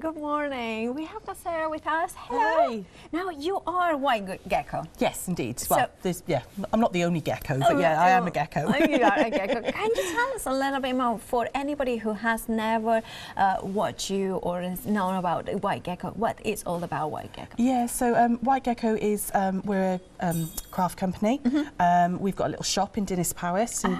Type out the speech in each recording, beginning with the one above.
Good morning. We have Sarah with us. Hello. Hi. Now you are a white gecko. Yes, indeed. So- Well, there's, yeah, I'm not the only gecko, but yeah, I am a gecko. Oh, you are a gecko. Can you tell us a little bit more for anybody who has never uh, watched you or known about white gecko? What is all about white gecko? Yeah, so um, White Gecko is um, we're a um, craft company. Um, we've got a little shop in Dinas Powys, in,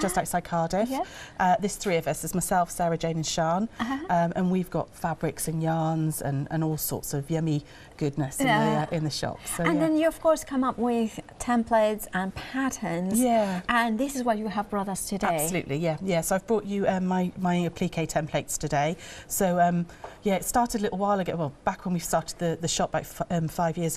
just outside Cardiff. Yeah. Uh, there's three of us. There's myself, Sarah, Jane, and Sean, um, and we've got fabrics and yarns and, and all sorts of yummy goodness in the uh, in the shop. So and yeah. then you, of course, come up with templates and patterns. Yeah. And this is what you have brought us today. Absolutely, yeah, yeah. So I've brought you um, my my applique templates today. So um, yeah, it started a little while ago. Well, back when we started the the shop like f- um, five years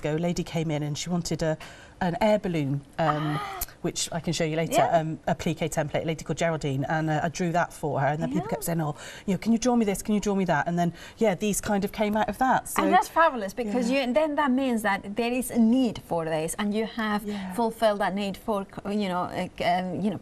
ago, a lady came in and she wanted a an air balloon, um, which I can show you later. Yeah. Um, applique template, a lady called Geraldine, and uh, I drew that for her. And then people kept saying, "Oh, you know, can you draw me this? Can you draw me that?" And then yeah, these kind of came out of that. So and that's fabulous because Yeah. you then that means that there is a need for this, and you have Yeah. fulfilled that need for you know um, you know.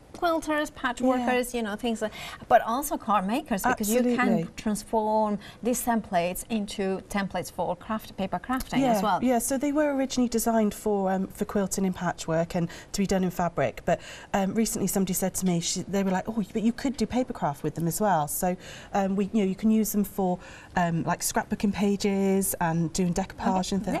Quilters, patchworkers, you know things, like, but also car makers because you can transform these templates into templates for craft paper crafting yeah, as well. Yeah, so they were originally designed for um, for quilting and patchwork and to be done in fabric. But um, recently, somebody said to me, she, they were like, "Oh, but you could do paper craft with them as well." So um, we, you know, you can use them for um, like scrapbooking pages and doing decoupage and th- Yeah.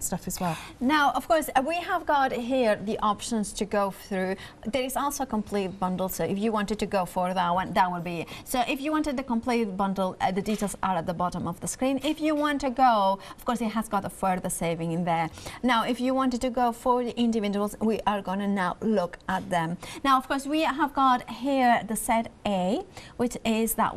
stuff as well. Now, of course, uh, we have got here the options to go through. There is also a complete bundle, so if you wanted to go for that one, that would be it. So if you wanted the complete bundle, uh, the details are at the bottom of the screen. If you want to go, of course, it has got a further saving in there. Now, if you wanted to go for the individuals, we are going to now look at them. Now, of course, we have got here the set A, which is that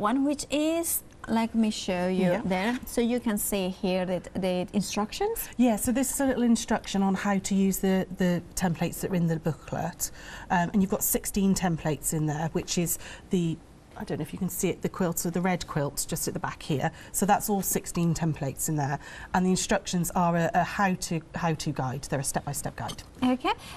one, which is let me show you Yeah. there so you can see here the, the instructions Yeah, so this is a little instruction on how to use the, the templates that are in the booklet. Um, and you've got 16 templates in there, which is the, I don't know if you can see it, the quilts or the red quilts just at the back here. So that's all 16 templates in there. And the instructions are a, a how to how to guide. They're a step-by-step guide. Okay,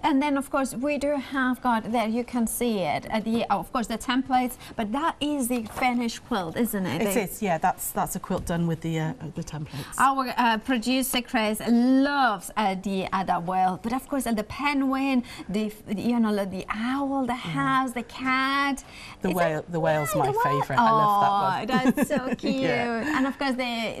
and then of course we do have got there. You can see it at the oh, of course the templates, but that is the finished quilt, isn't it? It The- is, yeah, that's that's a quilt done with the uh, the templates. Our uh, producer Chris loves uh, the Ada whale, but of course uh, the penguin, the you know the owl, the house, the cat. The Is whale- the whale's Yeah, my favourite. I love that one. Oh, that's so cute. Yeah. And of course the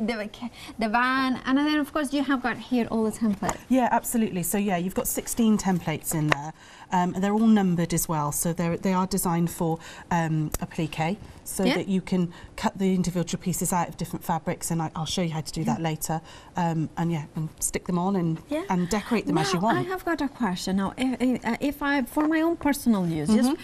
the the van, and then of course you have got here all the templates. Yeah, absolutely. So yeah, you've got 16 templates in there, um, and they're all numbered as well. So they they are designed for um, applique, so Yeah. that you can cut the individual pieces out of different fabrics, and I, I'll show you how to do that later. Um, and yeah, and stick them on and Yeah. and decorate them as you want. I have got a question now. If, uh, if I, for my own personal use, just,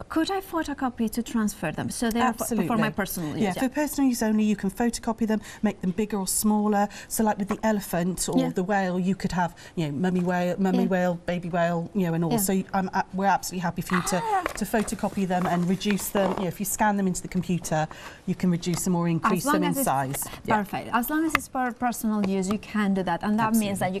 could I photocopy to transfer them? So they're for, my personal use. Yeah, for personal use only, you can photocopy them, make them bigger or smaller. So, like with the elephant or Yeah. the whale, you could have, you know, mummy whale, mummy Yeah. whale, baby whale, you know, and all. Yeah. So, I'm, we're absolutely happy for you to, Ah. to photocopy them and reduce them. You know, if you scan them into the computer, you can reduce them or increase them in size. Yeah. perfect. As long as it's for personal use, you can do that, and that means that you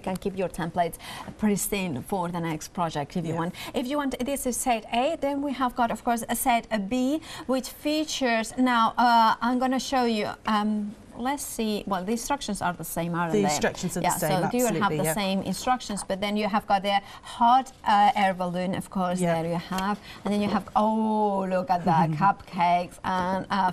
can keep your templates pristine for the next project if you want. If you want, this is set A. Then we have got, of course, a set B, which features. Now, uh, I'm going to show you. Um, Let's see. Well, the instructions are the same, aren't The they? instructions are the yeah, same, So you have the yeah. same instructions, but then you have got the hot uh, air balloon, of course. Yeah. There you have, and then you have. Oh, look at that! cupcakes and uh,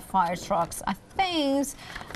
fire trucks. I think.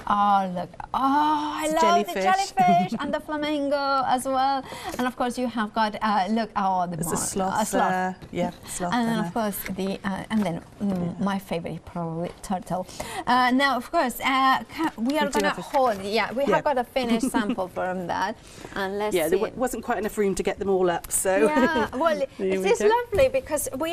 Oh, look! Oh, I It's love the jellyfish. jellyfish and the flamingo as well. And of course, you have got. Uh, look! Oh, the There's a sloth, a sloth. there. Yeah, sloth. And then, of course, the uh, and then mm, my favorite probably turtle. Uh, now, of course, uh, we are gonna hold. Yeah, we Yeah. have got a finished sample from that, and let's yeah, see. there wasn't quite enough room to get them all up, so. Yeah, well, it is lovely because we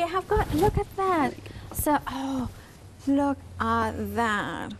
have got. Look at that. So, oh, look at that.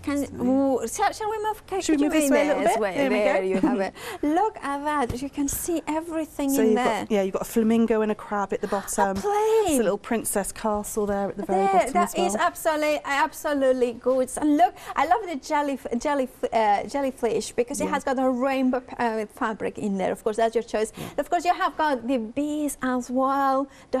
Can ooh, shall, shall we move? Can, Should we move this way a little bit? way? There we there go. you have it. Look at that. You can see everything So in there. got, yeah, you've got a flamingo and a crab at the bottom. A plane. It's a little princess castle there at the very There, bottom that as well. is absolutely, absolutely good. And look, I love the jelly, jelly, uh, jellyfish because it has got a rainbow uh, fabric in there. Of course, that's your choice. Of course, you have got the bees as well, the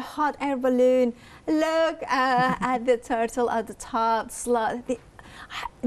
hot air balloon. Look uh, at the turtle at the top, slot. The,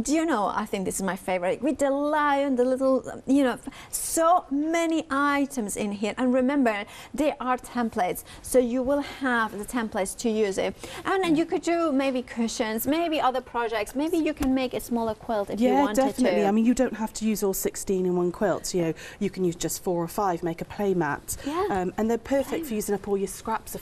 Do you know? I think this is my favorite with the lion, the little, you know, so many items in here. And remember, they are templates, so you will have the templates to use it. And then you could do maybe cushions, maybe other projects. Maybe you can make a smaller quilt if you Yeah, wanted definitely. to. I mean, you don't have to use all 16 in one quilt. You know, you can use just four or five, make a play mat. Yeah. Um, and they're perfect for using up all your scraps of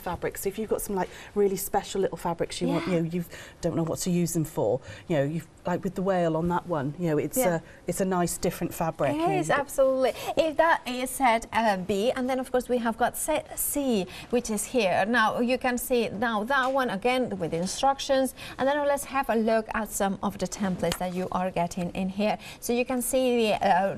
fabric. So if you've got some like really special little fabrics you want, you know, you don't know what to use them for. You know, you've like with the whale on that one. You know, it's Yeah. a it's a nice different fabric. It is absolutely. If that is set uh, B, and then of course we have got set C, which is here. Now you can see now that one again with instructions, and then let's have a look at some of the templates that you are getting in here. So you can see the uh,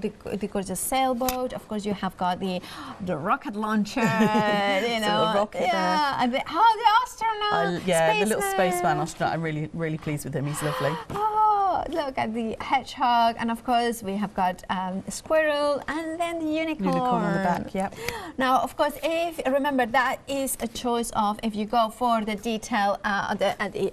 the, the gorgeous sailboat. Of course, you have got the the rocket launcher. you So know, the rocket there. yeah, and the, oh, the astronaut. I- yeah, the little spaceman. spaceman astronaut. I'm really really pleased with him. He's lovely. Oh, look at the hedgehog, and of course we have got um, squirrel, and then the unicorn. Unicorn on the back. Yep. Now, of course, if remember that is a choice of if you go for the detail uh, at, the, at, the,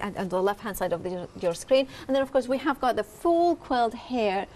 at, on the left-hand side of the, your screen, and then of course we have got the full quilt here.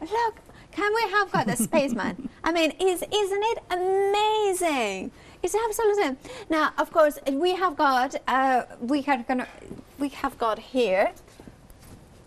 Look, can we have got the spaceman? I mean, is isn't it amazing? It's absolutely. Now, of course, we have got uh, we are gonna we have got here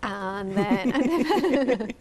and then, and then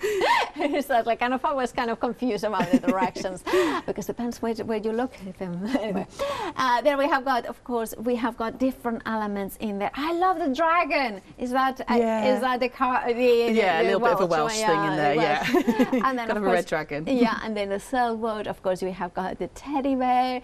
that like kind of I was kind of confused about the directions because depends where, where you look at them. anyway, uh, there we have got, of course, we have got different elements in there. I love the dragon. Is that uh, Yeah. is that the car? The, the- Yeah, a the little bit of a Welsh Welsh thing in the there, yeah. And then Kind of a red dragon. Yeah, and then the sailboat. Of course, we have got the teddy bear.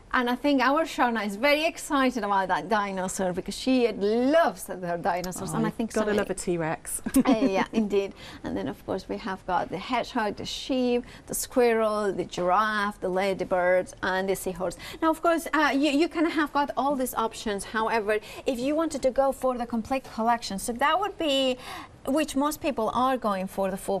And I think our Shona is very excited about that dinosaur because she loves her dinosaurs. and I think so gotta love a T-Rex. uh, yeah, indeed. And then, of course, we have got the hedgehog, the sheep, the squirrel, the giraffe, the ladybirds, and the seahorse. Now, of course, uh, you, you can have got all these options. However, if you wanted to go for the complete collection, so that would be which most people are going for the full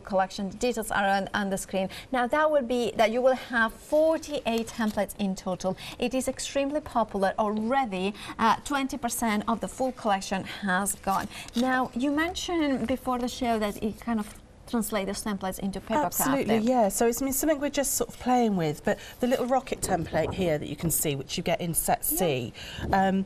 collection. The details are on, on the screen. Now that would be that you will have 48 templates in total. It is extremely popular already. Uh, 20% of the full collection has gone. Now you mentioned before the show that it kind of translate those templates into paper Absolutely, crafting. yeah. So it's I mean, something we're just sort of playing with, but the little rocket template here that you can see, which you get in set C, um,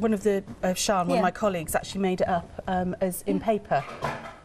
one of the uh, Sean, yeah. one of my colleagues, actually made it up um, as in paper.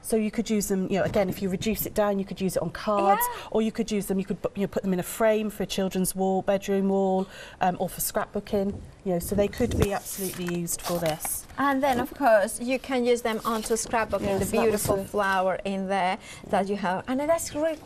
So you could use them, you know, again, if you reduce it down, you could use it on cards, yeah. or you could use them, you could you know, put them in a frame for a children's wall, bedroom wall, um, or for scrapbooking, you know, so they could be absolutely used for this. And then, of course, you can use them onto scrapbooking, Yes, the beautiful flower in there that you have. And that's great.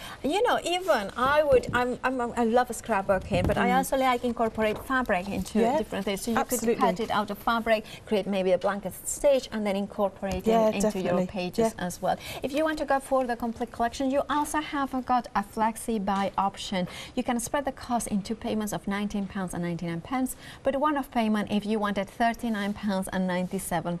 You know, even I would, I'm, I'm, I love a scrapbooking, but I also like incorporate fabric into Mm. Yeah, different things. So you absolutely. could cut it out of fabric, create maybe a blanket stitch, and then incorporate Yeah, it into your pages Yeah. as well. If you want to go for the complete collection, you also have got a flexi buy option. You can spread the cost in two payments of 19 pounds and 99 pence, but one off payment if you wanted 39 pounds and 97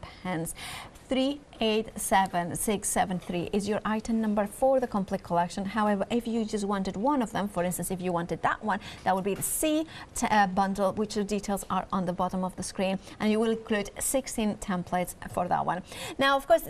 pence. 387673 is your item number for the complete collection. However, if you just wanted one of them, for instance, if you wanted that one, that would be the C uh, bundle, which the details are on the bottom of the screen, and you will include 16 templates for that one. Now, of course,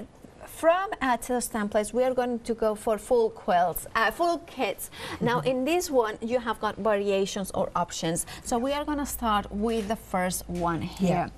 from uh, those templates, we are going to go for full quilts, uh, full kits. Now, in this one, you have got variations or options. So we are going to start with the first one here.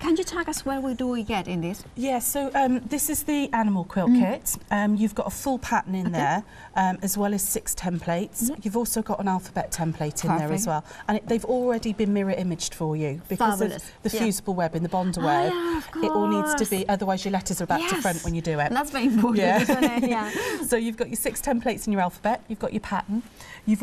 Can you tell us where we do we get in this? Yeah, so um, this is the animal quilt kit. Um, you've got a full pattern in there, um, as well as six templates. You've also got an alphabet template in there as well. And it, they've already been mirror imaged for you because Fabulous. of the Yeah. fusible web in the bonder Oh, web. It all needs to be, otherwise your letters are back to front when you do it. And that's very important, Yeah. isn't it? Yeah. So you've got your six templates in your alphabet, you've got your pattern, you've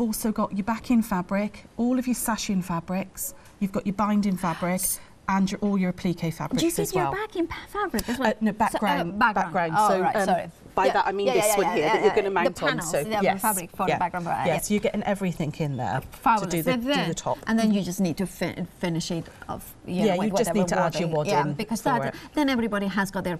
also got your backing fabric, all of your sashing fabrics, you've got your binding fabric, and your, all your applique fabrics Do you as see well. your back in pa- fabric? as well? Uh, no, So, uh, background. background. Oh, so right, um, sorry. By Yeah, that I mean yeah, this one here that you're going to mount the on. So the yes, fabric for the background. right, Yeah, so you're getting everything in there Fabulous. to do the, do the top. And then you just need to fi- finish it off. You Yeah, know, with you just need whatever to add your Yeah, because that, then everybody has got their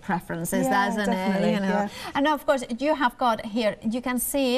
preferences, doesn't it? You know. And of course, you have got here. You can see,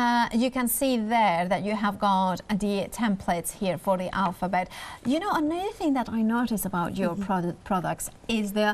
uh, you can see there that you have got the templates here for the alphabet. You know, another thing that I notice about your Mm-hmm. product products is the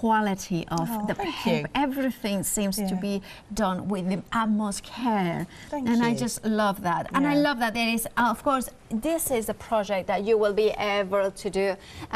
quality of Oh, the paper. you. Everything seems to be done with the utmost care. Thank and I just love that. And I love that there is, uh, of course, this is a project that you will be able to do.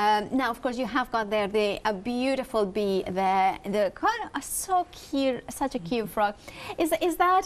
Um, now, of course, you have got there the a beautiful bee there, the kind of so cute, such a cute frog. Is is that?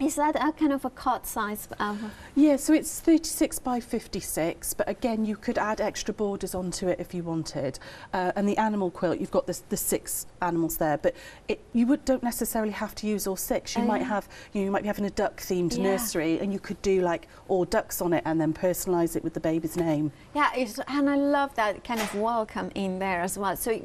Is that a kind of a cot size? Um, Yeah, so it's 36 by 56, but again, you could add extra borders onto it if you wanted. Uh, and the animal quilt, you've got the, the six animals there, but it, you would, don't necessarily have to use all six. You Oh, might yeah. have, you, know, you might be having a duck themed Yeah. nursery, and you could do like all ducks on it and then personalise it with the baby's name. Yeah, it's, and I love that kind of welcome in there as well. So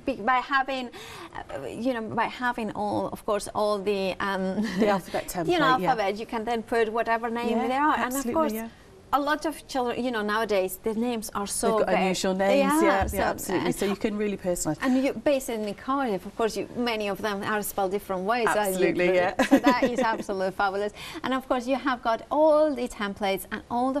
by having, uh, you know, by having all, of course, all the um, The alphabet template. you know, yeah. You can then put whatever name Yeah, there are. And of course, yeah. a lot of children, you know, nowadays the names are so They've got very- unusual names, yeah, yeah, so- absolutely. So you can really personalise. and you, based in Cardiff, of course, you, many of them are spelled different ways. Absolutely, yeah. So that is absolutely fabulous. And of course, you have got all the templates and all the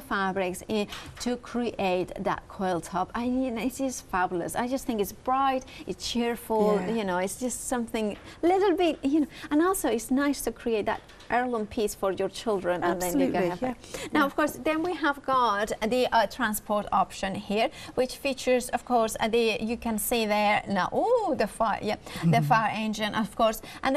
fabrics in, to create that quilt top. I mean, it is fabulous. I just think it's bright, it's cheerful. You know, it's just something little bit. You know, and also it's nice to create that heirloom piece for your children, and then you can have yeah. it. Now, of course, then we have got the uh, transport option here, which features, of course, uh, the you can see there now. Oh, the fire, yeah, Mm-hmm. the fire engine, of course. And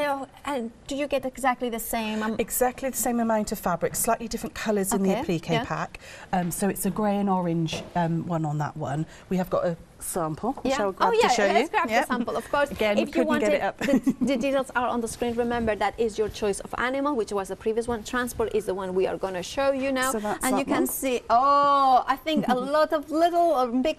then, and do you get exactly the same? Um, Exactly the same amount of fabric, slightly different colours in the applique yeah. pack. Um, so it's a grey and orange um, one on that one. We have got a sample, which I'll grab oh yeah, to show let's you. grab Yeah. the sample. Of course, Again, if you wanted, get it up. the, the details are on the screen. Remember that is your choice of animal, which was the previous one. Transport is the one we are going to show you now, So and you can see. Oh, I think a lot of little or big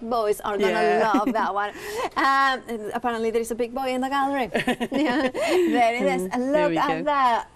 boys are going to Yeah. love that one. Um, apparently, there is a big boy in the gallery. yeah, there it is. There look at go. that.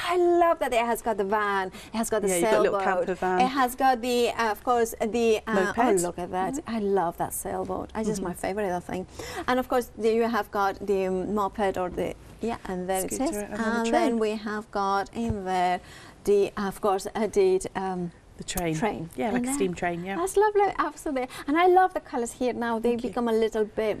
I love that it has got the van, it has got the Yeah, you've got a little sailboat, camper van. it has got the, uh, of course, the. Uh, oh, look at that! I love that sailboat. It's just Mm-hmm. my favorite I think. And of course, you have got the moped or the yeah, and there it is. Scooter and then the then we have got in there the, of course, uh, the um, The train. train. Yeah, like a steam train, yeah. That's lovely, absolutely. And I love the colours here now. They Thank you. become a little bit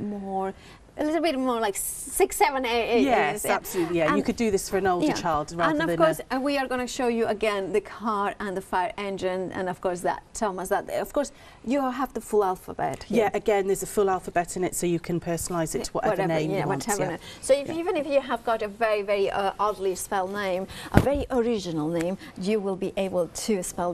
more, a little bit more like six, seven, eight. eight Yes, absolutely. Yeah, you could do this for an older Yeah. child rather and of course, a, uh, we are going to show you again the car and the fire engine, and of course that Thomas. That of course you have the full alphabet. Here. yeah. Again, there's a full alphabet in it, so you can personalise it to whatever, name yeah, you want. whatever yeah. So if, even if you have got a very, very uh, oddly spelled name, a very original name, you will be able to spell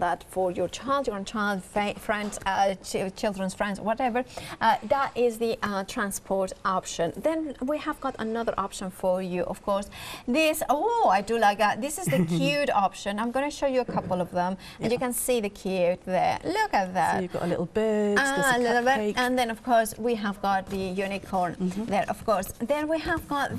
that for your child, your child, friends, uh, ch- children's friends, whatever. Uh, that is the uh, transport option. Then we have got another option for you, of course. This, oh, I do like that. This is the cute option. I'm going to show you a couple of them, and you can see the cute there. Look at that. So you've got a little bird, Ah, a little bit. And then, of course, we have got the unicorn Mm-hmm. there, of course. Then we have got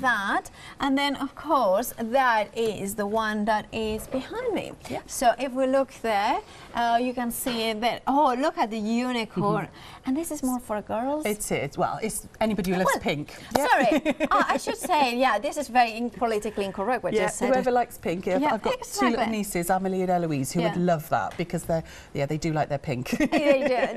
that. And then, of course, that is the one that is behind me. Yeah. So if we look there, uh, you can see that, oh, look at the unicorn. And this is more for girls. It is. Well, it's anybody who loves Well, pink. Sorry, oh, I should say, yeah, this is very in- politically incorrect what Yeah, you said. whoever likes pink. I've, Yeah, I've got two little nieces, Amelie and Eloise, who Yeah. would love that because they're, yeah, they do like their pink. they do,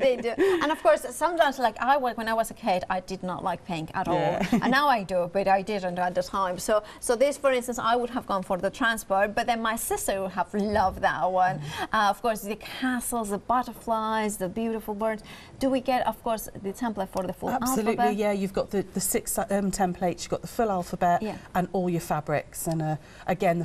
they do. And of course, sometimes, like I was when I was a kid, I did not like pink at all, and now I do, but I didn't at the time. So, so this, for instance, I would have gone for the transport, but then my sister would have loved that one. Uh, of course, the castles, the butterflies, the beautiful birds. Do we get, of course, the template for the full Absolutely, alphabet? yeah. You've got the, the six um, templates, you've got the full alphabet Yeah. and all your fabrics. And uh, again, the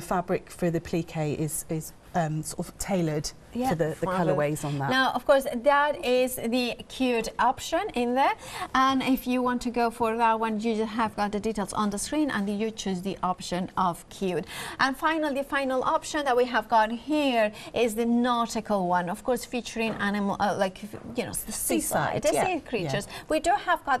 fabric for the plique is, is um, sort of tailored Yeah, for the, the fabulous. colourways on that. Now, of course, that is the cute option in there. And if you want to go for that one, you just have got the details on the screen and you choose the option of cute. And finally, the final option that we have got here is the nautical one, of course, featuring animal, uh, like, you know, the seaside, Seaside, the yeah, sea yeah. creatures. We do have got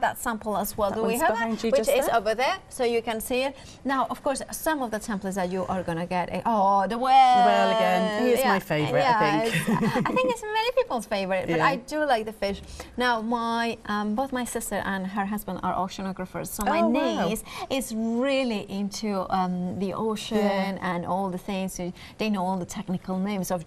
that sample as well. That do we have you Which is there. over there, so you can see it. Now, of course, some of the templates that you are going to get, eh, oh, the whale. The whale again, he is my favourite, I think. I think it's many people's favorite, but Yeah. I do like the fish. Now, my um, both my sister and her husband are oceanographers, so my Oh, wow. niece is really into um, the ocean and all the things. So they know all the technical names of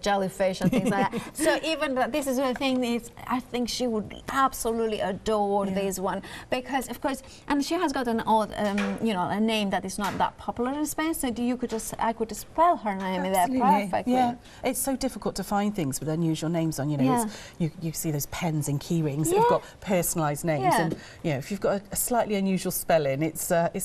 jellyfish and things like that. So even this is the thing is, I think she would absolutely adore Yeah. this one because, of course, and she has got an odd, um, you know, a name that is not that popular in Spain. So you could just, I could just spell her name in there perfectly. Yeah, it's so difficult to find things with unusual names on. You know, Yeah. you, you see those pens and key rings that have got personalised names, Yeah. and you know, if you've got a, a slightly unusual spelling, it's uh, it's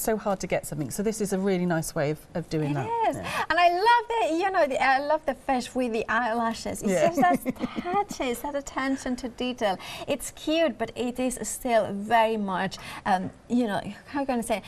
so hard to get something. So this is a really nice way of, of doing It that. is, Yeah. and I love the you know the, I love the fish with the eyelashes. It's Yeah. just that touches, that attention to detail. It's cute, but it is still very much um, you know how can I say?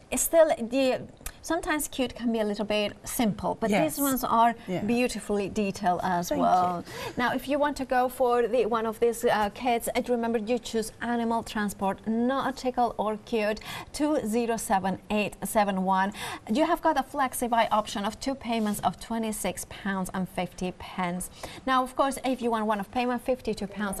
It's still the. Sometimes cute can be a little bit simple, but Yes. these ones are Yeah. beautifully detailed as Thank well. Now, if you want to go for the one of these uh, kits, remember you choose animal transport, nautical or cute, 207871. You have got a FlexiBuy option of two payments of 26 pounds and 50 pence. Now, of course, if you want one of payment, 52 pounds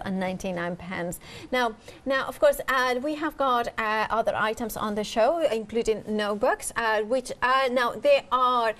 and 99 pence. Now, now of course, uh, we have got uh, other items on the show, including notebooks, uh, which uh, now they are.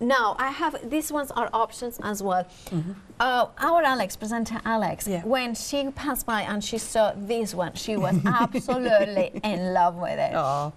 Now I have these ones are options as well. Uh, our Alex, presenter Alex. Yeah. when she passed by and she saw this one, she was absolutely in love with it. Aw.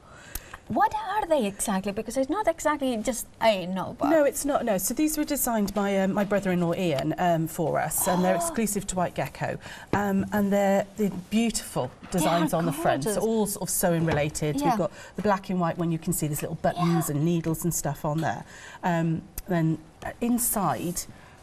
What are they exactly? Because it's not exactly just a notebook. No, it's not. No, so these were designed by um, my brother-in-law Ian um, for us, and they're exclusive to White Gecko, um, and they're, they're beautiful designs on the front, so all sort of sewing related. Yeah. We've got the black and white one. You can see there's little buttons Yeah. and needles and stuff on there. Um, then uh, inside.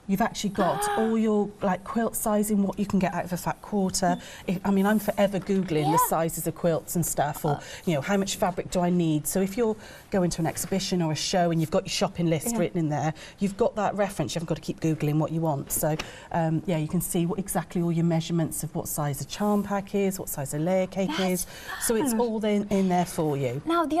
You've actually got all your like quilt sizing, what you can get out of a fat quarter. If, I mean, I'm forever googling the sizes of quilts and stuff, or you know, how much fabric do I need? So if you're going to an exhibition or a show and you've got your shopping list Yeah. written in there, you've got that reference. You haven't got to keep googling what you want. So um, yeah, you can see what, exactly all your measurements of what size a charm pack is, what size a layer cake That's is. So it's all in, in there for you. Now, the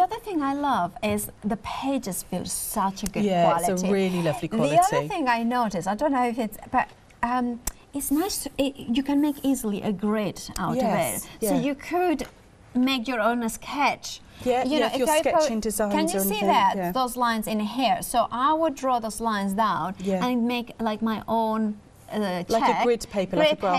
other thing I love is the pages feel such a good Yeah, quality. it's a really lovely quality. The other thing I noticed, I don't know if it's, but um, it's nice. To, it, you can make easily a grid out Yes, of it, so you could make your own sketch. Yeah, you yeah, know, if you're I sketching designs Can you see that yeah. those lines in here? So I would draw those lines down Yeah. and make like my own. Uh, Like a grid paper, like a graph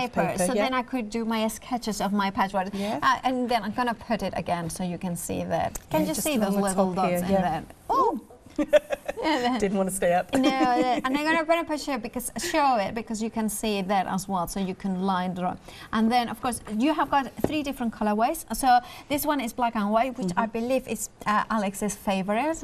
paper. paper, So yeah. then I could do my sketches of my patchwork. Yeah. Uh, and then I'm gonna put it again so you can see that. Can Yeah, you see those the little dots here, in yeah. there? Oh. Yeah, Didn't want to stay up. no, and I'm gonna put up a picture because show it because you can see it there as well, so you can line draw. And then of course you have got three different colorways. So this one is black and white, which I Mm-hmm. believe is uh, Alex's favorite.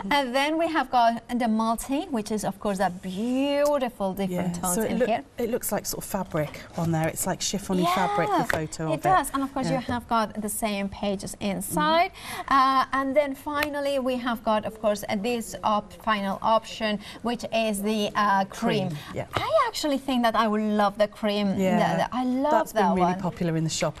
And then we have got the multi, which is of course a beautiful different tones so it, in look- here. it looks like sort of fabric on there. It's like chiffony fabric, the photo it of does, it. and of course Yeah. you have got the same pages inside, uh, and then finally we have got, of course, uh, this op- final option, which is the uh, cream. Cream, yeah. I actually think that I would love the cream. Yeah, The- the- I love That's That's been really popular in the shop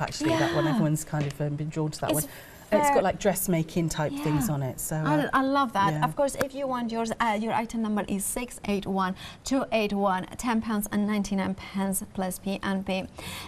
actually. That one, everyone's kind of um, been drawn to that It's one. It's got like dressmaking type things on it. So I, uh, I love that. yeah. Of course, if you want yours, uh, your item number is 681281, 10 pounds and 99 pence plus P&P.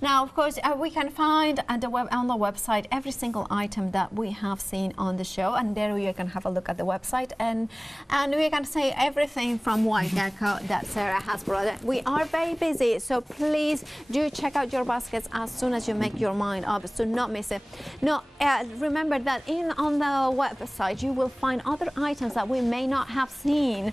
Now, of course, uh, we can find at the web, on the website every single item that we have seen on the show, and there you can have a look at the website, and and we can say everything from White Gecko that Sarah has brought. We are very busy, so please do check out your baskets as soon as you make your mind up, so not miss it. No, uh, remember that in on the website you will find other items that we may not have seen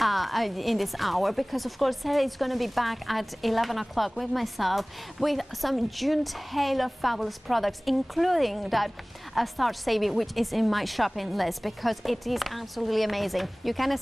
uh, uh, in this hour because of course Sarah is going to be back at 11 o'clock with myself with some June Tailor fabulous products including that uh, Start Savvy which is in my shopping list because it is absolutely amazing. You can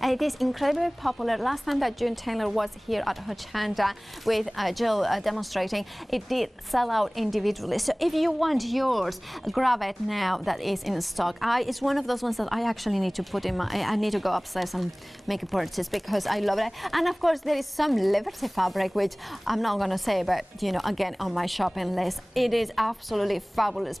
and it is incredibly popular. Last time that June Tailor was here at Hochanda with uh, Jill uh, demonstrating, it did sell out individually. So if you want yours, grab it now that is in stock. I, it's one of those ones that I actually need to put in my, I need to go upstairs and make a purchase because I love it. And of course there is some Liberty fabric, which I'm not going to say, but you know, again, on my shopping list. It is absolutely fabulous,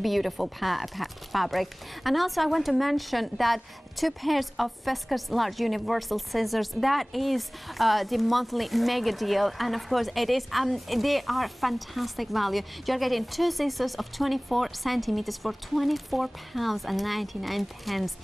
beautiful fabric. And also I want to mention that two pairs of Fiskars large universal scissors. That is uh, the monthly mega deal, and of course, it is. Um, they are fantastic value. You're getting two scissors of 24 centimeters for 24 pounds and 99 pence.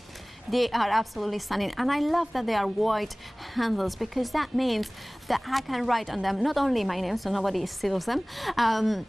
They are absolutely stunning, and I love that they are white handles because that means that I can write on them not only my name, so nobody steals them. Um,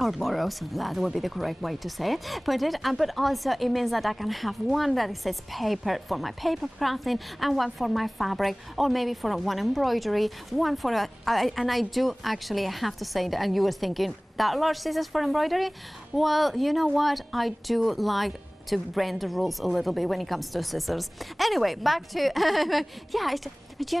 or borrows, that would be the correct way to say it, put it, uh, but also it means that I can have one that says paper for my paper crafting and one for my fabric or maybe for one embroidery, one for a, I, and I do actually have to say that, and you were thinking, that large scissors for embroidery? Well, you know what, I do like to bend the rules a little bit when it comes to scissors. Anyway, back to, yeah, but you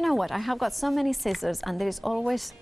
know what, I have got so many scissors and there is always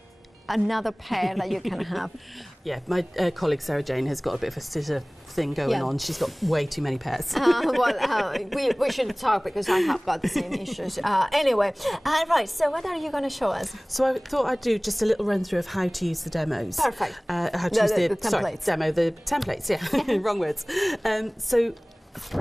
another pair that you can have. Yeah, my uh, colleague Sarah Jane has got a bit of a scissor thing going Yeah. on. She's got way too many pairs. Uh, well, uh, we, we should talk because I have got the same issues. Uh, anyway, uh, right, so what are you going to show us? So I thought I'd do just a little run through of how to use the demos. Perfect. Uh, how to The- use the- the, the sorry, templates. demo, the templates. Yeah, wrong words. Um, so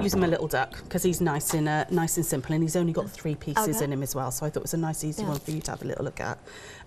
using my little duck because he's nice and uh, nice and simple, and he's only got three pieces Okay. in him as well. So I thought it was a nice, easy Yeah. one for you to have a little look at.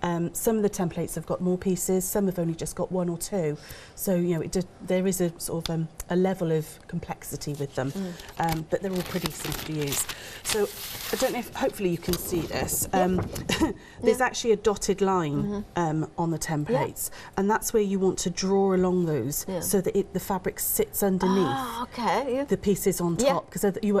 Um, some of the templates have got more pieces, some have only just got one or two. So you know, it did, there is a sort of um, a level of complexity with them, Mm. um, but they're all pretty simple to use. So I don't know if hopefully you can see this. Um, there's actually a dotted line Mm-hmm. um, on the templates, and that's where you want to draw along those Yeah. so that it, the fabric sits underneath Ah, okay. yeah. the pieces on top because you,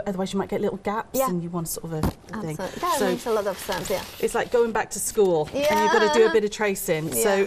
otherwise you might get little gaps Yeah. and you want sort of a thing. That So makes a lot of sense, yeah. it's like going back to school and you've got to do a bit of tracing. So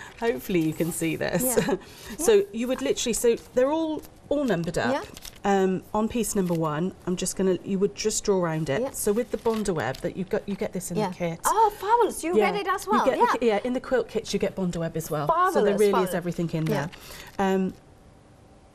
hopefully you can see this. Yeah. so you would literally, so they're all all numbered up. Yeah. Um, on piece number one, I'm just gonna, you would just draw around it. Yeah. So with the Bondaweb that you got, you get this in yeah. the kit. Oh, fabulous. You Yeah. get it as well, get the yeah. in the quilt kits you get Bondaweb as well. so there really fabulous. is everything in Yeah. there. Um,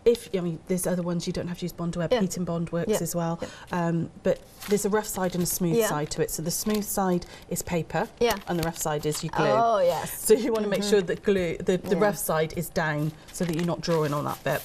if I mean, there's other ones you don't have to use Bondaweb. Yeah. Heat and Bond works Yeah. as well. Yeah. Um, but there's a rough side and a smooth Yeah. side to it. So the smooth side is paper, Yeah. and the rough side is your glue. Oh, yes. So you want to make sure that glue, the, the rough side is down, so that you're not drawing on that bit.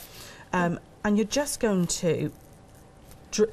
Um, and you're just going to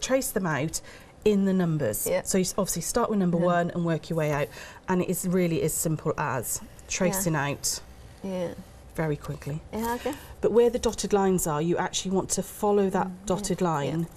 trace them out in the numbers. Yeah. So you obviously start with number one and work your way out, and it is really as simple as tracing out Yeah. Very quickly. Yeah, okay. But where the dotted lines are, you actually want to follow that Mm, dotted line.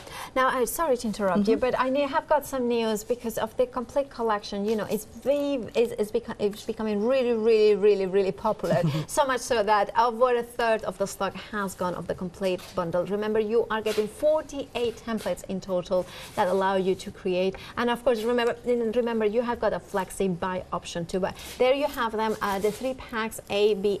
Now, I'm sorry to interrupt you, Mhm. but I have got some news because of the complete collection. You know, it's very, it's, it's, become, it's becoming really, really, really, really popular. so much so that over a third of the stock has gone of the complete bundle. Remember, you are getting 48 templates in total that allow you to create. And of course, remember, remember you have got a flexi buy option too. But there you have them, uh, the three packs A, B,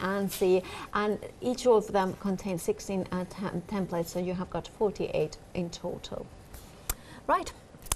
and C, and each of them contains 16 uh, templates. So you have got 48 in total. Right.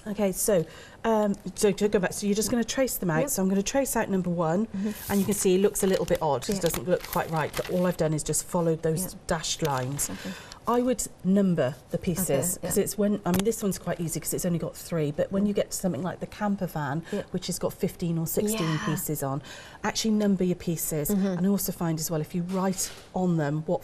Okay, so um, so to go back, so you're just going to trace them out. Yep. So I'm going to trace out number one, and you can see it looks a little bit odd. Yeah. It doesn't look quite right. But all I've done is just followed those Yeah. dashed lines. Okay. I would number the pieces because yeah. it's when I mean this one's quite easy because it's only got three. But when mm. you get to something like the camper van, Yeah. which has got 15 or 16 Yeah. pieces on, actually number your pieces. Mm-hmm. And I also find as well if you write on them what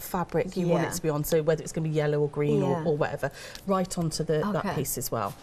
fabric you want it to be on, so whether it's going to be yellow or green or, or whatever, write onto the, that piece as well.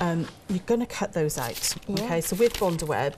Um, you're going to cut those out. Yeah. Okay, so with Bondaweb,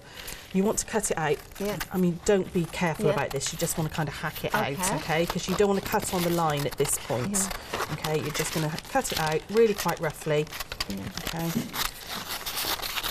you want to cut it out. Yeah. I mean, don't be careful Yeah. about this. You just want to kind of hack it out, Okay. okay? Because you don't want to cut on the line at this point. Okay, you're just going to cut it out really quite roughly. Okay,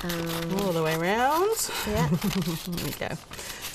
Um, all the way around. yeah. There we go.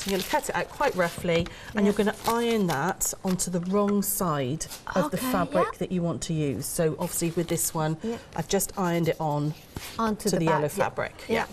So you're going to cut it out quite roughly, and you're going to iron that onto the wrong side of the fabric yeah. that you want to use. So obviously with this one, Yeah. I've just ironed it on Onto to the, back, yellow yeah. fabric. Yeah.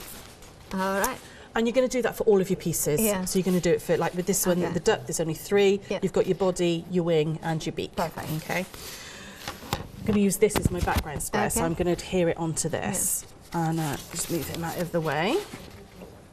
All right. And you're going to do that for all of your pieces. Yeah. So you're going to do it for, like with this one, Okay. the duck, there's only three. Yeah. You've got your body, your wing, and your beak. Perfect. Okay. I'm going to use this as my background square, okay. so I'm going to adhere it onto this. And uh, just move him out of the way.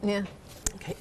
Yeah.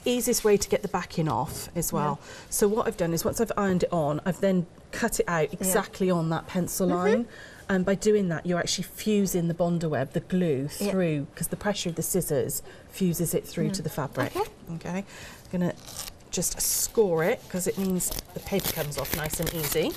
Easiest way to get the backing off as well. So what I've done is once I've ironed it on, I've then cut it out exactly on that pencil Mm-hmm. line. And by doing that, you're actually fusing the Bondaweb, the glue, through, because the pressure of the scissors fuses it through to the fabric. Okay. Okay. I'm going to just score it, because it means the paper comes off nice and easy.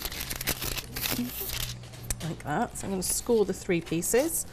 Like that. So I'm going to score the three pieces.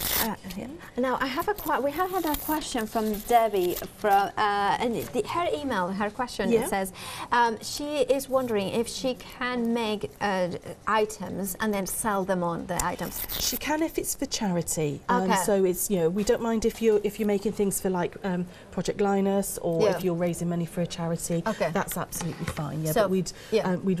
Uh, yeah. Now I have a we have had a question from Debbie from uh, and the, her email her question Yeah. it says um, she is wondering if she can make uh, items and then sell them on the items. She can if it's for charity. Um, Okay. so it's you know we don't mind if you're if you're making things for like um, Project Linus or Yeah. if you're raising money for a charity. Okay. That's absolutely fine. Yeah, So, but we'd yeah. um, we'd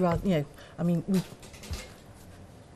rather you know I mean we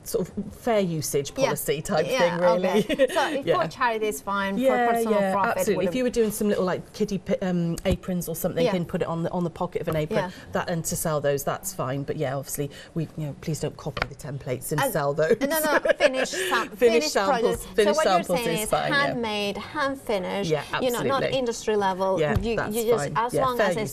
sort of fair usage Yeah. policy type yeah, thing really. Okay. So if Yeah. for charity is fine, Yeah, for personal yeah, profit. absolutely. If you were doing some little like kiddie um, aprons or something Yeah. and put it on the on the pocket of an apron, Yeah. that and to sell those, that's fine. But yeah, obviously, we you know please don't copy the templates and And- sell those. No, no, finish sam- Finished finished samples- finished so what samples you're saying is is, fine, yeah. handmade, hand finished. Yeah, You know, not industry level. Yeah, you, that's you just fine. as Yeah, long fair as it's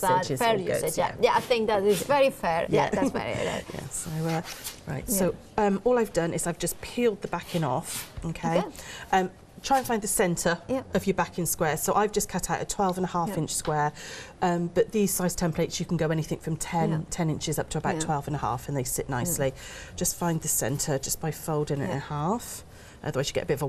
that fair usage. Yeah. yeah. yeah, I think that is very fair. Yeah, Yeah. that's very. Right. Yeah, so uh, right. Yeah. So um, all I've done is I've just peeled the backing off. Okay. Okay. Um, try and find the centre Yeah. of your backing square. So I've just cut out a 12 and a half Yeah. inch square. Um, but these size templates you can go anything from 10, Yeah. 10 inches up to about Yeah. 12 and a half and they sit nicely. Just find the centre just by folding it in half. Otherwise you get a bit of a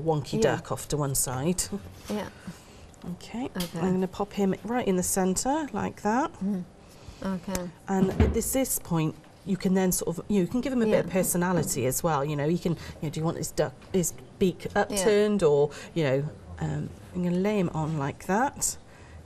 wonky duck off to one side. Yeah. Okay. Okay. I'm going to pop him right in the centre like that. Okay. And at this, this point, you can then sort of, you, know, you can give him a Yeah. bit of personality as well. You know, you can, you know, do you want his duck, his beak upturned, or you know, um, I'm going to lay him on like that.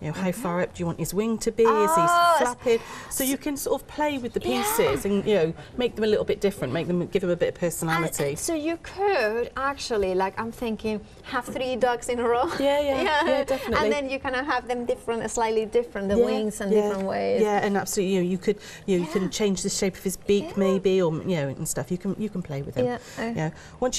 You know, how mm-hmm. far up do you want his wing to be? Is Oh, he ah, flapping? So you can sort of play with the Yeah. pieces and you know make them a little bit different, make them give them a bit of personality. And so you could actually, like I'm thinking, have three ducks in a row. Yeah, yeah, yeah, definitely. And then you kind of have them different, slightly different, the Yeah, wings and yeah, different ways. Yeah, and absolutely, you know, you could, you, know, you can change the shape of his beak Yeah. maybe, or you know, and stuff. You can you can play with him. Yeah, yeah. Once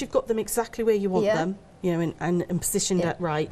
you've got them exactly where you want Yeah. them, you know, and, and, and positioned Yeah. right,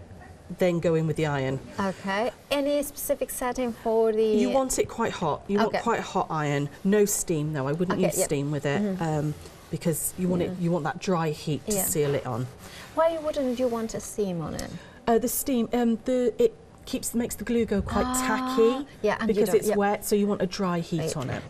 then go in with the iron. Okay. Any specific setting for the? You want it quite hot. You Okay. want quite hot iron. No steam though. I wouldn't Okay, use yep. steam with it. Um, because you want it, you want that dry heat to Yeah. seal it on. Why wouldn't you want a seam on it? Uh, the steam, um, the it keeps makes the glue go quite Ah, tacky. yeah, and because it's yep. wet, so you want a dry heat Right, on it.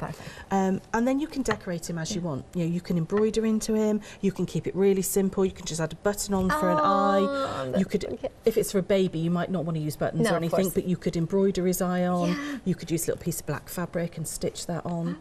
Um, and then you can decorate him as you want. You know, you can embroider into him. You can keep it really simple. You can just add a button on for an eye. Oh, You could, okay. if it's for a baby, you might not want to use buttons No, or anything, but you could embroider his eye on. Yeah. You could use a little piece of black fabric and stitch that on.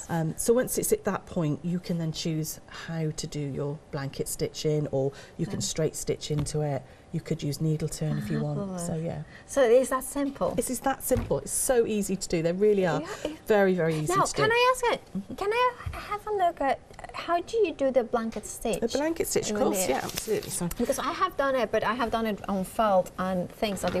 Um, so once it's at that point, you can then choose how to do your blanket stitching, or you can Yeah. straight stitch into it. You could use needle turn if you want. Uh-huh. So yeah, So it is that simple. this is that simple. It's so easy to do. They really are Yeah, very, very easy now, to do. can I ask it? Can I have a look at how do you do the blanket stitch? A blanket stitch, of course, yeah, absolutely. So Because I have done it, but I have done it on felt and things that they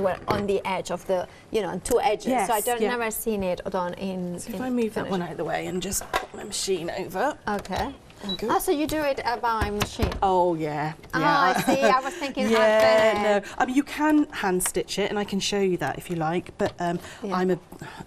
were on the edge of the, you know, on two edges. Yes, so I don't yeah. never seen it done in. So if in I move that one out of the way and just put my machine over. Okay. You. Ah, so you do it uh, by machine. Oh yeah. Oh. I see. I was thinking yeah, no. I mean, you can hand stitch it, and I can show you that if you like. But um, Yeah. I'm a,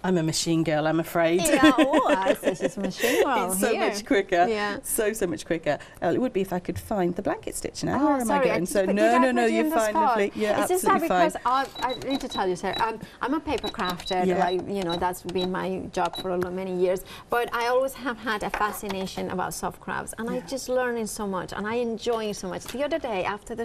I'm a machine girl. I'm afraid. Yeah, oh, I see. It's machine roll it's so here. much quicker. Yeah. So so much quicker. Uh, it would be if I could find the blanket stitch now. Oh, Where am sorry, I going? just so no, no, no. you You're fine, lovely. Yeah, It's just absolutely fine. because I, I need to tell you, sir. Um, I'm a paper crafter. Yeah. Like you know, that's been my job for a many years. But I always have had a fascination about soft and I'm just learning so much, and I enjoying so much. The other day after the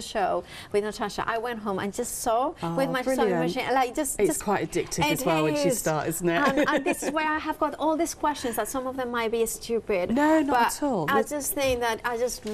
show with Natasha, I went home and just saw with Oh, my sewing machine, like just It's just quite addictive as well when you is. start, isn't it? and, and this is where I have got all these questions that some of them might be stupid. No, not but at all. I just think that I just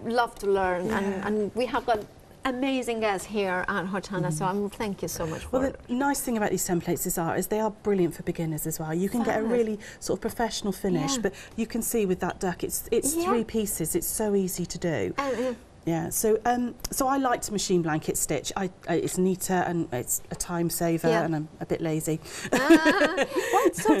love to learn, and, and we have got amazing guests here at Hochanda. So I'm thank you so much for Well, it. the nice thing about these templates is, are, is they are brilliant for beginners as well. You can get a really sort of professional finish, Yeah. but you can see with that duck, it's it's Yeah. three pieces. It's so easy to do. Uh, Yeah. So um, so I like to machine blanket stitch. I, I it's neater and it's a time saver, Yeah. and I'm a bit lazy. ah, what sort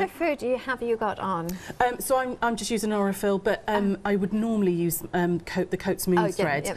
of food do you have you got on? Um, so I'm, I'm just using Aurifil, but um, I would normally use um, coat, the Coats Moon Oh, yeah, thread. yeah.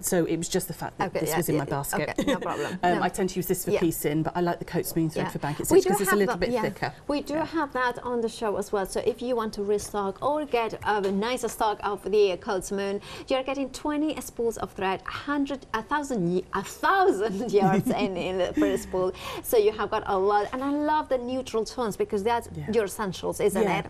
So it was just the fact that Okay, this yeah, was in yeah, my basket. okay, no problem. um, No. I tend to use this for Yeah. piecing, but I like the Coats Moon thread for blanket We stitch because it's a little that- bit thicker. We do have that on the show as well. So if you want to restock or get a nicer stock of the Coats Moon, you're getting 20 spools of thread, 100, a thousand, y- a thousand yards in, in the per spool. So you have got a lot, and I love the neutral tones because that's your essentials, isn't Yeah. it?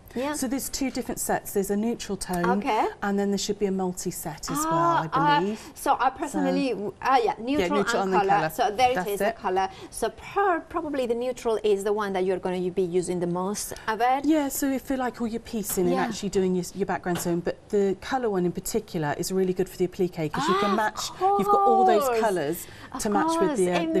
Yeah. So there's two different sets. There's a neutral tone, Okay. and then there should be a multi-set as Ah, well, I ah, believe. so So I personally, so, uh, yeah, neutral, neutral and, color. color. So there it That's is, it. the color. So per, probably the neutral is the one that you're going to be using the most of it. Yeah, so if you like all your piecing Yeah. and actually doing your, your background sewing, but the colour one in particular is really good for the applique because you Ah, can match, you've got all those colours to match with the, course, uh, it the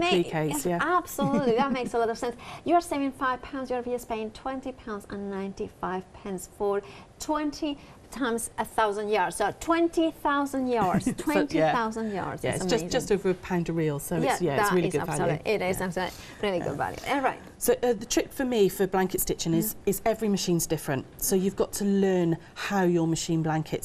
appliques, yeah. Absolutely, that makes a lot of sense. You're saving five pounds, you're just paying 20 pounds and 95 pence for 20 times a thousand yards. So 20,000 yards, 20,000 yards. Yeah, It's just, just over a pound a reel, so it's, yeah, it's really is good value. It is absolutely really good value. All right. So uh, the trick for me for blanket stitching Mm. is, is every machine's different. So you've got to learn how your machine blanket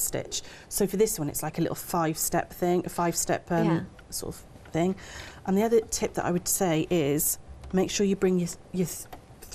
stitch. So for this one, it's like a little five-step thing, a five-step um, Yeah. sort of thing. And the other tip that I would say is make sure you bring your, your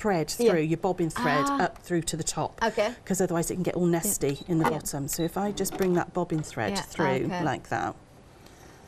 th- thread Yeah. through, your bobbin thread Ah. up through to the top. Okay. Because otherwise it can get all nesty in the Yeah. bottom. So if I just bring that bobbin thread Yeah, through okay. like that,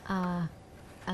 Uh,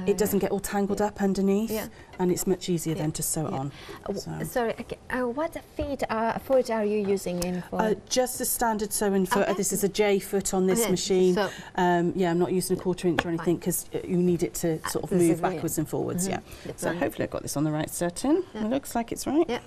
it doesn't get all tangled up underneath Yeah. and it's much easier Yeah. then to sew it Yeah. on. Uh, So- Sorry, okay, uh, what feet uh, foot are you using in for? Uh, just a standard sewing foot. Okay. Uh, This is a J foot on this Okay, machine. so- um, yeah, I'm not using a quarter inch or anything because you need it to sort of move backwards and forwards. Mhm. Yeah. So hopefully I've got this on the right setting. Yeah. It looks like it's right. Yeah.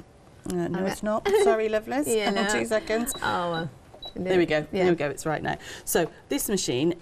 Uh, no, it's not. Sorry, lovelies. Yeah, no. Two seconds. Oh, well, There we go. Yeah. There we go. It's right now. So this machine.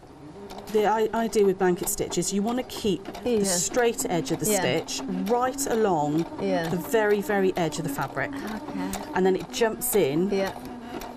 The idea with blanket stitches, you want to keep Yeah. the straight edge of the Yeah. stitch right along Yeah. the very, very edge of the fabric. Okay. And then it jumps in Yeah.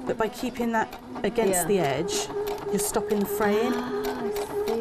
But by keeping that against the edge, you're stopping the fraying. Ah, I see.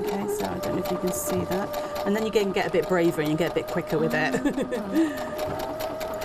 Okay, so I don't know if you can see that. And then you can get a bit braver and you get a bit quicker with it.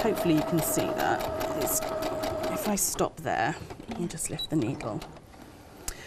Hopefully you can see that. It's, if I stop there and just lift the needle,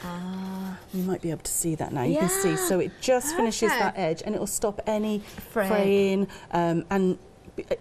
Ah, you might be able to see that now. You can see, so it just finishes Okay. that edge and it will stop any Fray. fraying. Um, and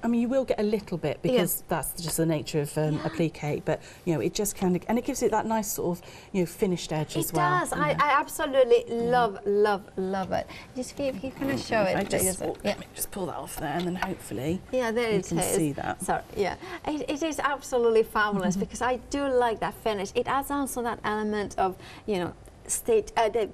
I mean, you will get a little bit because that's just the nature of um, applique, but you know, it just kind of, and it gives it that nice sort of, you know, finished edge as well. it does. I, I absolutely love, love, love it. Just if you can show it. I just, oh, yeah. let me just pull that off there and then hopefully Yeah, there you it can is. see that. Sorry, yeah. It, it is absolutely fabulous Mm-hmm. because I do like that finish. It adds also that element of, you know, stitch, uh, the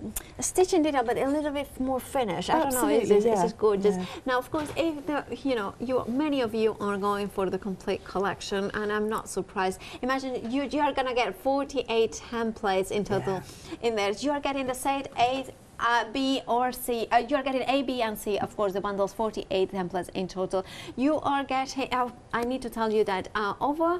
stitching but a little bit more finish. I don't know. It's, Absolutely, it's, gorgeous. yeah. Now, of course, if the, you know, you many of you are going for the complete collection, and I'm not surprised. Imagine you you are gonna get 48 templates in total in there. You are getting the set eight. Uh, B or C, uh, you are getting A, B, and C. Of course, the bundles 48 templates in total. You are getting. Uh, I need to tell you that uh, over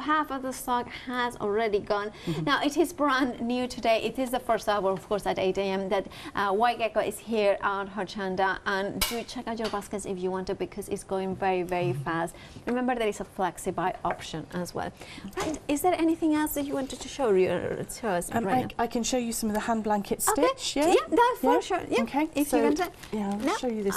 half of the stock has already gone. Mm-hmm. Now it is brand new today. It is the first hour, of course, at 8 a.m. that uh, White Gecko is here on Hochanda, and do check out your baskets if you want to because it's going very, very Mm-hmm. fast. Remember, there is a flexi buy option as well. Right? Is there anything else that you wanted to show you to us Um, right I, I can show you some of the hand blanket stitch. Okay. Yeah, that for Yeah? sure. Yeah. Okay. If so, you want to. Yeah, I'll No? show you this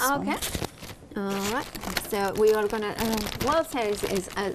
okay. one. All right. So we are gonna. Um, well, Sarah is, is uh,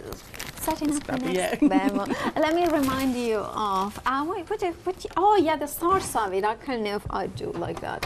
setting up the Scrubby, next demo. Let me remind you of. Uh, wait, what? what oh yeah, the stars of it. I kind of I do like that.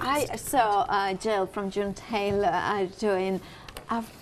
I saw uh, Jill from June Tailor uh, doing.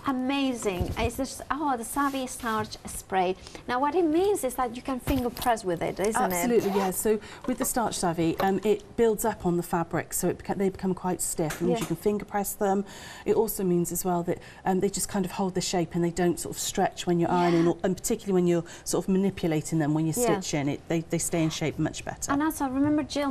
Amazing. It's just, oh, the Savvy Starch Spray. Now, what it means is that you can finger press with it, isn't it? Absolutely, yeah. So with the starch savvy, um, it builds up on the fabric, so it beca- they become quite stiff. It means Yeah. you can finger press them. It also means as well that um, they just kind of hold the shape and they don't sort of stretch when you're ironing, or, and particularly when you're sort of manipulating them when you're Yeah. stitching. It they, they stay in shape much better. And also, I remember Jill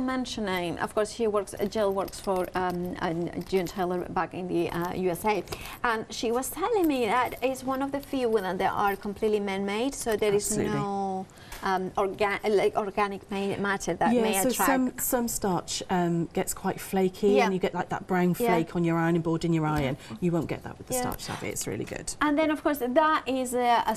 mentioning, of course, she works. uh, Jill works for um, uh, June Tailor back in the uh, USA, and she was telling me that it's one of the few that they are completely man-made, so there is Absolutely. no um, orga- like organic ma- matter that may yeah, so attract. some some starch um, gets quite flaky, Yeah. and you get like that brown Yeah. flake on your ironing board in your iron. You won't get that with the Yeah. starch savvy. It's really good. And then, of course, that is a, a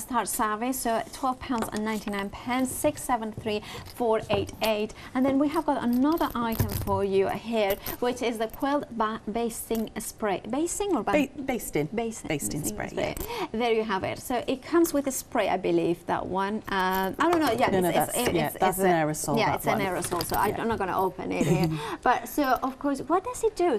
starch savvy, so twelve pounds and ninety nine pence, six seven three four eight eight. And then we have got another item for you here, which is the quilt ba- basting spray. Basting or ba- Ba- basting. Basting, Basting spray, There you have it. So it comes with a spray, I believe, that one. Um, I don't know. Yeah, No, no, it's, that's- yeah, that's an aerosol, Yeah, it's an aerosol. So I, Yeah. I'm not going to open it here. but so, of course, what does it do,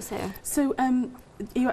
sir? So um,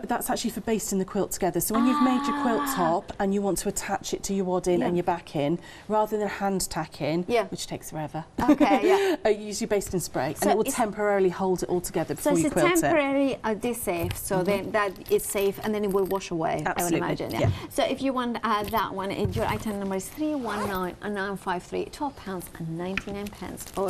that's actually for basting the quilt together. So when you've made your quilt Ah. top and you want to attach it to your wadding Yeah. and your backing, rather than hand tacking, Yeah. which takes forever, Okay, yeah. uh, you use your basting spray So and it will temporarily hold it all together So before it's you a quilt it. temporary adhesive, so then that is safe, and then it will wash away. Absolutely, I would imagine. yeah. So if you want uh, that one, uh, your item number is 319953, 12 pounds and 99 pence. All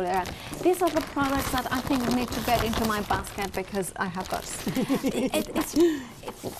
right. These are the products that I think need to get into my basket because I have got. it, it, it's, it's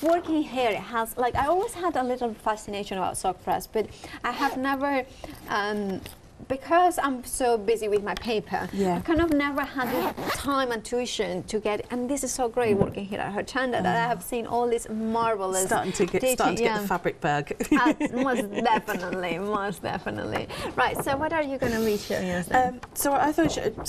working here. Has like I always had a little fascination about sock press, but I have never. Um, because I'm so busy with my paper, Yeah. I kind of never had the time and tuition to get. And this is so great working here at Hochanda that I have seen all these marvelous. Starting to get, starting to get yeah. the fabric bug. Uh, most definitely, most definitely. Right. So, what are you going to be showing us? Um, so I thought,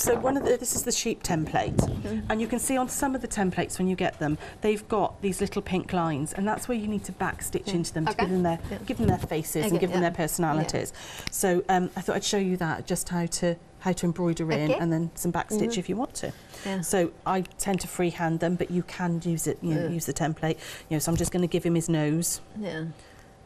so one of the, this is the sheep template, Mm-hmm. and you can see on some of the templates when you get them, they've got these little pink lines, and that's where you need to back stitch into them to give them their Yeah. give them their faces Okay, and give them their personalities. So um, I thought I'd show you that just how to how to embroider in, Okay. and then some back stitch Mhm. if you want to. yeah. So I tend to freehand them, but you can use it, you know, Yeah. use the template. You know, so I'm just going to give him his nose, yeah.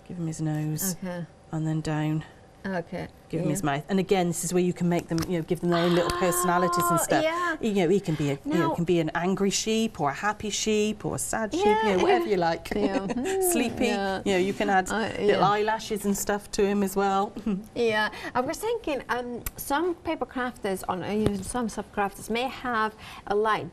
give him his nose, Okay. and then down. Okay. Give him his mouth, and again, this is where you can make them, you know, give them their own little personalities and stuff. Yeah. You know, he can be a, you know, can be an angry sheep or a happy sheep or a sad sheep, Yeah. you know, whatever you like. Yeah. Sleepy, Yeah. you know, you can add Uh, little eyelashes and stuff to him as well. Yeah, I was thinking um, some paper crafters, on uh, some subcrafters may have a light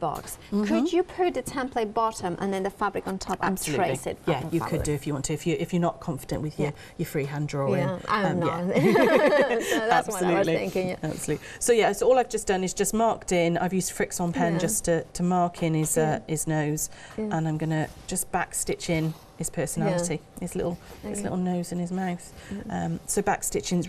box. Could you put the template bottom and then the fabric on top and trace it? Yeah, you could do if you want to. If you if you're not confident with your Yeah. your freehand drawing. Yeah, I'm um, not. so that's what I was thinking. Yeah. Absolutely. So yeah, so all I've just done is just marked in. I've used Frixion pen Yeah. just to, to mark in his uh, his nose, and I'm gonna just back stitch in his personality, his little his little nose and his mouth. Yeah. Um, so back stitching is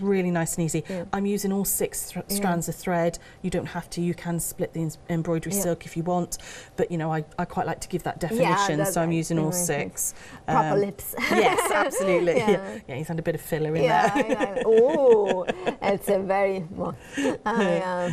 really nice and easy. Yeah. I'm using all six thr Yeah. strands of thread. You don't have to. You can split the embroidery Yeah. silk if you want, but you know I, I quite like to give that definition, so I'm right. using all six. Proper Um, lips. yes, absolutely. Yeah. Yeah. yeah, he's had a bit of filler in yeah, there. yeah. Oh, it's a very. Well, I um,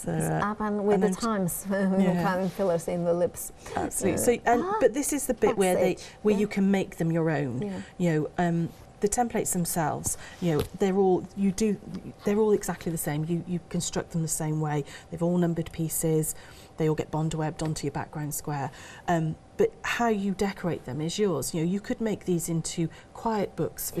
So, uh, up and with and the times, we yeah. were fillers in the lips. Absolutely. So, so and, ah, but this is the bit where they where yeah. you can make them your own. Yeah. You know, um, the templates themselves, you know, they're all you do, they're all exactly the same. You you construct them the same way. They've all numbered pieces. They all get bond webbed onto your background square. Um, but how you decorate them is yours. You know, you could make these into quiet books for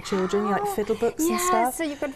children, like fiddle books yeah, and stuff. so you could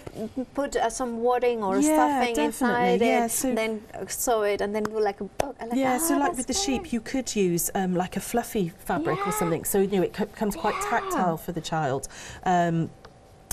put uh, some wadding or Yeah, stuffing inside definitely, yeah, it, so- then uh, sew it, and then do like a book. Like, Yeah, ah, so like with the sheep, you could use um, like a fluffy fabric or something, so you know it co- becomes quite Yeah. tactile for the child. Um,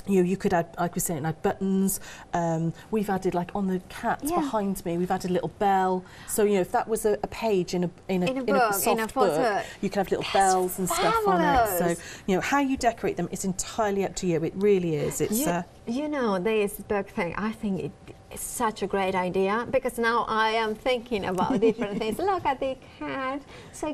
you know, you could add, like we were saying, add buttons. Um, we've added like on the cat Yeah. behind me, we've added a little bell. So you know, if that was a, a page in a in a, In a book, in soft a photo. book, you could have little That's bells and stuff on it. So you know, how you decorate them is entirely up to you. It really is. It's You, uh, you know, this book thing, I think it, it's such a great idea because now I am thinking about different things. Look at the cat, so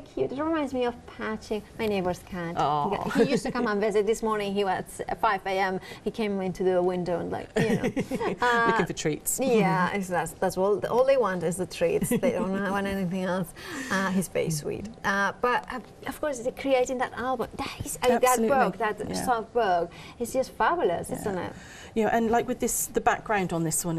cute. It reminds me of Patchy, my neighbor's cat. Aw. He, used to come and visit. This morning he was at 5 a.m. He came into the window and like, you know. uh, looking for treats. Yeah, it's, that's, that's all, all they want is the treats. They don't want anything else. Uh, he's very sweet. Uh, but uh, of course, the- creating that album, that, is, uh, that book, that yeah. soft book, is just fabulous, Yeah. isn't it? Yeah, and like with this, the background on this one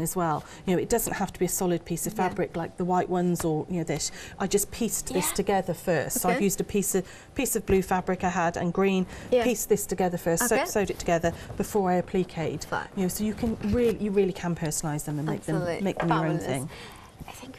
as well. You know, it doesn't have to be a solid piece of Yeah. fabric like the white ones or you know this. I just pieced this together first. So I've used a piece of piece of blue fabric I had and green. Yeah. Pieced this together first, Okay. sewed it together before I appliqued. Fine. You know, so you can really, you really can personalise them and make Absolutely. them make them your own thing.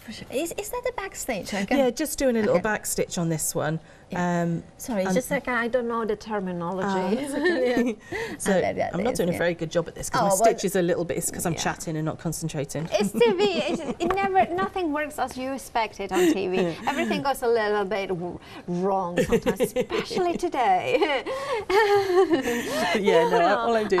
For sure. Is, is that the backstage? Okay. Yeah, just doing a little Okay. back stitch on this one. Yeah. Um, Sorry, it's just like I don't know the terminology. Ah, okay. so I'm not is, doing a very good job at this because Oh, my well- stitch is a little bit. It's because I'm chatting and not concentrating. It's TV. It's, it never, nothing works as you expect it on TV. Everything goes a little bit w- wrong sometimes, especially today. Yeah, no, No, all I'm doing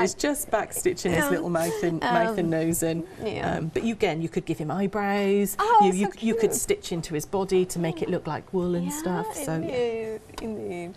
I- is just back stitching his Um, little mouth and mouth and nose in. yeah. Um, but you again, you could give him eyebrows. Oh, you, so you, you could stitch into his body to make it look like wool and stuff. So yeah. you- Indeed.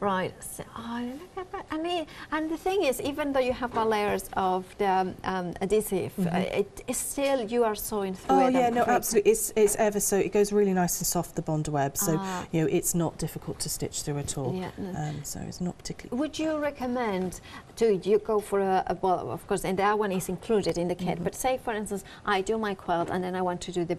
Right. So, oh, look at that. And, it, and the thing is, even though you have layers of the um, adhesive, mm -hmm. it is still you are sewing through oh, it. Oh yeah, no, absolutely. It's it's ever so it goes really nice and soft the bond web, so ah. you know it's not difficult to stitch through at all. Yeah. No. Um, so it's not particularly. Would you recommend to you go for a, a well, of course, and that one is included in the kit. Mm -hmm. But say, for instance, I do my quilt and then I want to do the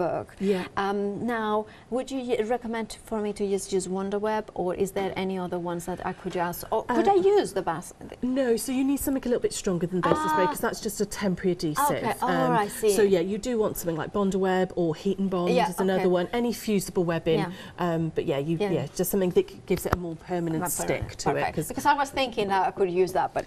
book. Yeah. Um, now, would you recommend for me to just use Wonderweb, or is there any other ones that I could use, or could I use the bas? No. So you need something a little bit stronger than Basis ah. because that's just a temporary adhesive. Okay. Oh, um, I see. So yeah, you do want something like Bondaweb or Heat and Bond yeah, is another okay. one. Any fusible webbing. Yeah. Um, but yeah, you yeah. yeah. just something that gives it a more permanent stick permanent. to Perfect. it. Because I was thinking that I could use that, but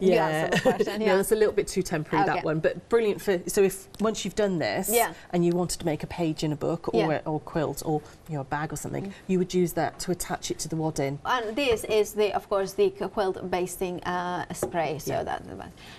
yeah, question, yeah. no, it's a little bit too temporary okay. that one, but brilliant for. So if once you've done this, yeah. and you wanted to make a page in a book or yeah. a, or quilt or you know a bag or something, mm. you would use that to attach it to the wadding. And this is the, of course, the quilt basting uh, spray. So yeah. that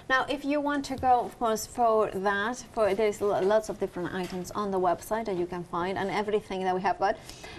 now, if you want to go, of course, for that, for there's lots of different items on the website that you can find and everything that we have got.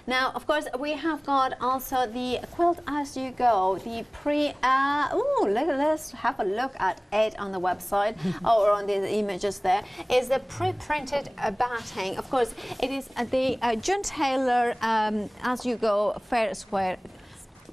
Now, of course, we have got also the quilt as you go, the pre. Uh, oh, let, us have a look at it on the website or on the images there. Is the pre-printed uh, batting. Of course, it is uh, the uh, June Tailor um, As You Go Fair Square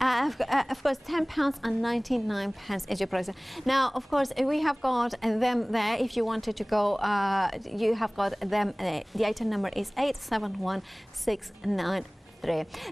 uh, uh, of course, 10 pounds and 99 pence is your price. Now, of course, we have got them there. If you wanted to go, uh, you have got them. Uh, the item number is eight seven one six nine.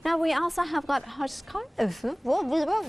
Now we also have got hopscotch.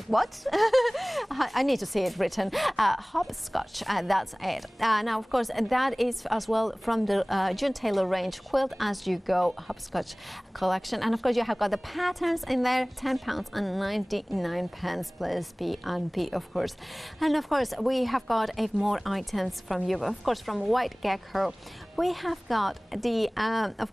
What? I need to see it written. Uh, hopscotch. Uh, that's it. Uh, now, of course, that is as well from the uh, June Tailor range quilt as you go hopscotch collection. And of course, you have got the patterns in there. Ten pounds and ninety-nine pence plus B and B, of course. And of course, we have got more items from you. Of course, from White Gecko, we have got the, um, of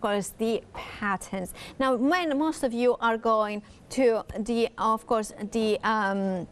course, the patterns. Now, when most of you are going to the, of course, the um,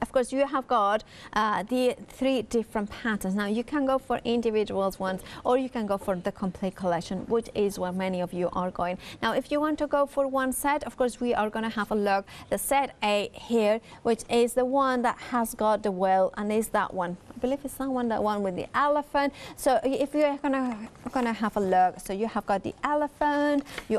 of course, you have got uh, the three different patterns. Now, you can go for individuals ones or you can go for the complete collection, which is where many of you are going. Now, if you want to go for one set, of course, we are going to have a look. The set A here, which is the one that has got the well, and is that one. I believe it's that one, that one with the elephant. So if you're gonna gonna have a look, so you have got the elephant, you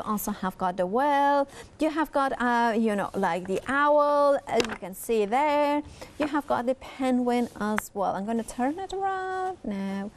also have got the whale, you have got uh, you know like the owl, as you can see there. You have got the penguin as well. I'm gonna turn it around now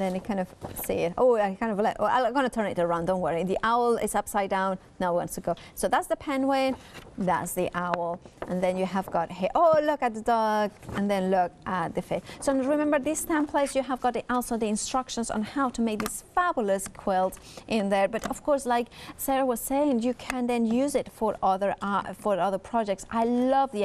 then you kind of see it. Oh, I kind of let, oh, I'm going to turn it around, don't worry. The owl is upside down, now wants to go. So that's the penguin, that's the owl. And then you have got here, oh, look at the dog, and then look at the fish. So remember these templates, you have got the, also the instructions on how to make this fabulous quilt in there. But of course, like Sarah was saying, you can then use it for other, uh, for other projects. I love the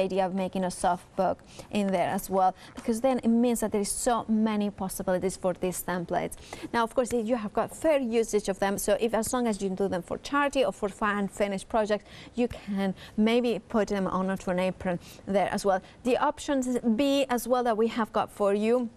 idea of making a soft book in there as well, because then it means that there is so many possibilities for this template templates. Now, of course, you have got fair usage of them. So if as long as you do them for charity or for fun finished projects, you can maybe put them on to an apron there as well. The options B as well that we have got for you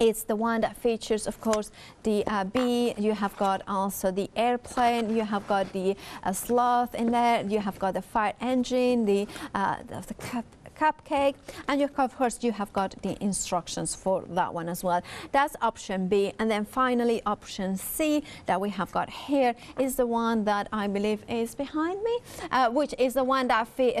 it's the one that features, of course, the uh, bee. You have got also the airplane. You have got the uh, sloth in there. You have got the fire engine, the, uh, the, the cupcake and you, of course you have got the instructions for that one as well. That's option B and then finally option C that we have got here is the one that I believe is behind me uh, which is the one that fe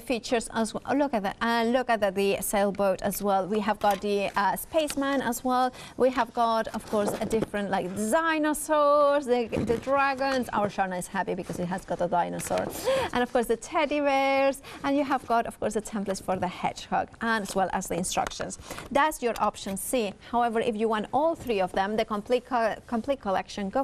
features as well. Oh, look at that and look at the, the, sailboat as well. We have got the uh, spaceman as well. We have got of course a different like dinosaurs, the, the dragons. Our Shana is happy because it has got a dinosaur and of course the teddy bears and you have got of course the templates for the hedgehog and as well as the instructions. That's your option C. However, if you want all three of them, the complete, co complete collection, go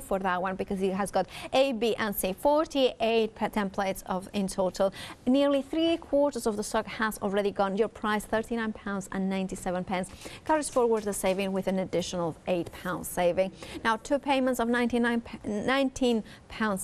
for that one because it has got A, B, and C. 48 templates of in total. Nearly three quarters of the stock has already gone. Your price, £39 and 97 pence. Carries forward the saving with an additional £8 saving. Now, two payments of 99, £19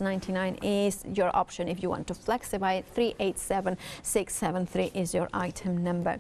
99 is your option if you want to flex it by 387673 is your item number.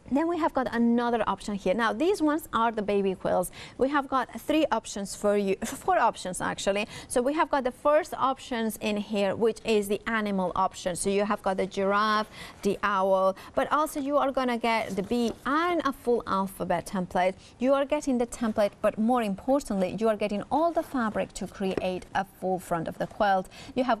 Then we have got another option here. Now these ones are the baby quills. We have got three options for you, four options actually. So we have got the first options in here, which is the animal option. So you have got the giraffe, the owl, but also you are gonna get the bee and a full alphabet template. You are getting the template, but more importantly, you are getting all the fabric to create a full front of the quilt. You have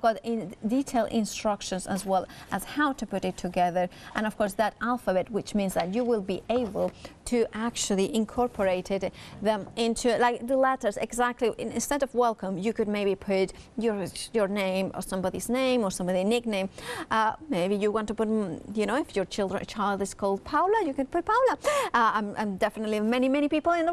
got in detailed instructions as well as how to put it together. And of course that alphabet, which means that you you will be able to actually incorporate it, them into like the letters exactly. Instead of welcome you could maybe put your your name or somebody's name or somebody's nickname. Uh, maybe you want to put mm, you know if your children child is called Paula you could put Paula. Uh, I'm, I'm definitely many many people in the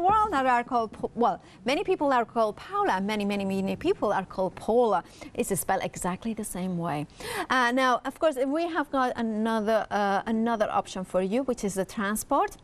world that are called well many people are called Paula many many many people are called Paula. It's spelled exactly the same way. Uh, now of course we have got another uh, another option for you which is the transport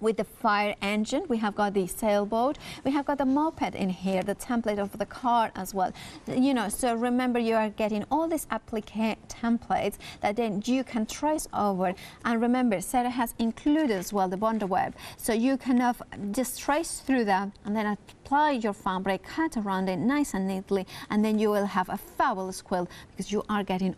with the fire engine. We have got the sailboat. We have got the moped in here, the template of the car as well. You know, so remember you are getting all these applique templates that then you can trace over. And remember, Sarah has included as well the Bondaweb. So you can just trace through that and then apply your fabric, cut around it nice and neatly, and then you will have a fabulous quilt because you are getting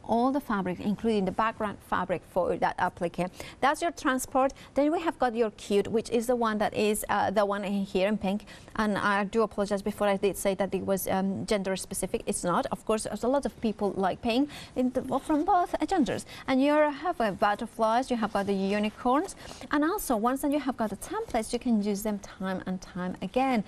all the fabric, including the background fabric for that applique. That's your transport. Then we have got your cute which is the one that is uh, the one here in pink. And I do apologize before I did say that it was um, gender specific. It's not. Of course, there's a lot of people like pink the, from both genders. And you have uh, butterflies, you have got the unicorns. And also, once that you have got the templates, you can use them time and time again.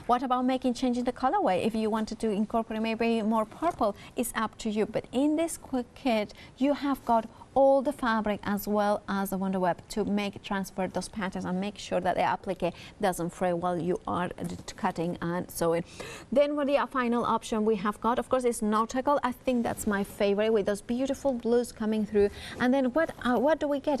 What about making changing the colorway? If you wanted to incorporate maybe more purple, it's up to you. But in this quick kit, you have got all the fabric as well as the Wonder Web to make transfer those patterns and make sure that the applique doesn't fray while you are cutting and sewing. Then for the final option we have got, of course, is nautical. I think that's my favorite with those beautiful blues coming through. And then what uh, what do we get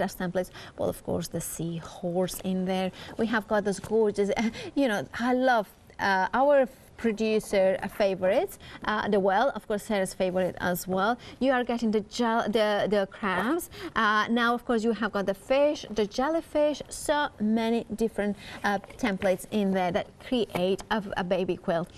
as templates? Well, of course, the seahorse in there. We have got those gorgeous, you know, I love uh, our producer favorites. Uh, the well, of course, Sarah's favorite as well. You are getting the gel, the, the crabs. Uh, now, of course, you have got the fish, the jellyfish, so many different uh, templates in there that create a, a baby quilt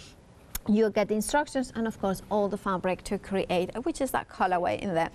you'll get the instructions and of course all the fabric to create which is that colorway in there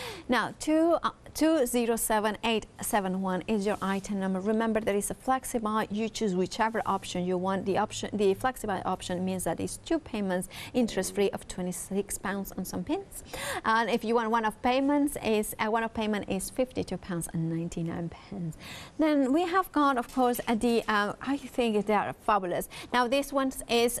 now two uh, 207871 is your item number. Remember there is a FlexiBuy. You choose whichever option you want. The option, the FlexiBuy option means that it's two payments, interest free of 26 pounds on some pins. And if you want one of payments is uh, one of payment is 52 pounds and 99 pence. Then we have got of course uh, the uh, I think they are fabulous. Now this one is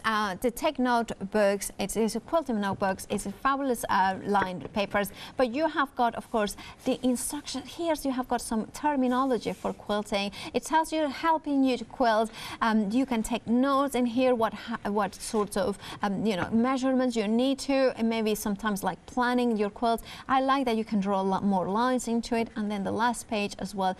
uh, the Take Note books. It is a quilting notebooks. It's a fabulous uh, lined papers. But you have got of course the instruction. Here you have got some terminology for quilting. It tells you helping you to quilt. Um, you can take notes in here what what sorts of um, you know measurements you need to and maybe sometimes like planning your quilt. I like that you can draw a lot more lines into it. And then the last page as well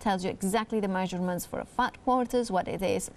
tells you exactly the measurements for a fat quarters what it is.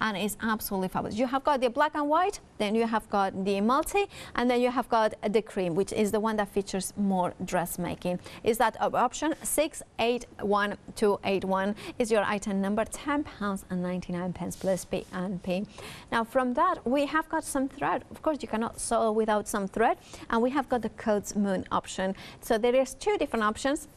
And it's absolutely fabulous. You have got the black and white then you have got the multi and then you have got the cream which is the one that features more dressmaking. Is that option option 681281 is your item number 10 pounds and 99 pence plus P and P. Now from that we have got some thread. Of course you cannot sew without some thread and we have got the Coats Moon option. So there is two different options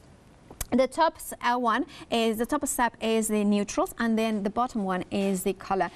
the top one is the top step is the neutrals and then the bottom one is the color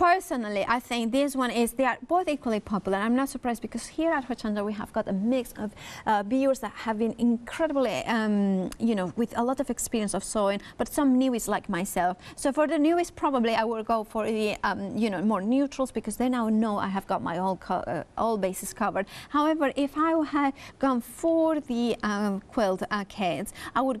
personally, I think this one is, they are both equally popular. I'm not surprised because here at Hochanda we have got a mix of uh, viewers that have been incredibly, um, you know, with a lot of experience of sewing, but some newies like myself. So for the newies, probably I will go for the, um, you know, more neutrals because they now know I have got my all, uh, all bases covered. However, if I had gone for the um, quilt kits, I would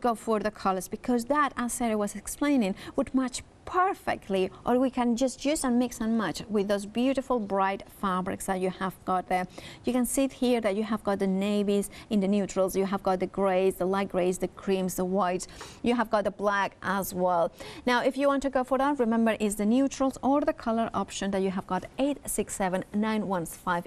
go for the colors because that, as Sarah was explaining, would match perfectly or we can just use and mix and match with those beautiful bright fabrics that you have got there. You can see here that you have got the navies in the neutrals, you have got the grays, the light grays, the creams, the whites, you have got the black as well. Now if you want to go for that, remember is the neutrals or the color option that you have got 867915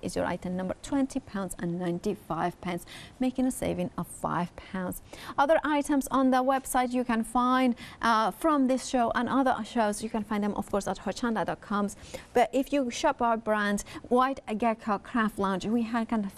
is your item number 20 pounds and 95 pence making a saving of 5 pounds. Other items on the website you can find uh, from this show and other shows you can find them of course at hochanda.com but if you shop our brand White Gecko Craft Lounge we can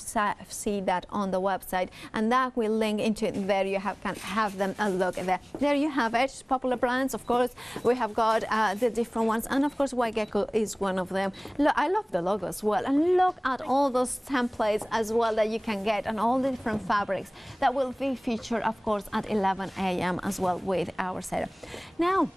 see that on the website and that will link into there you have, can have them a look there. There you have it popular brands of course we have got uh, the different ones and of course White Gecko is one of them. Look, I love the logo as well and look at all those templates as well that you can get and all the different fabrics that will be featured of course at 11 a.m. as well with our setup. Now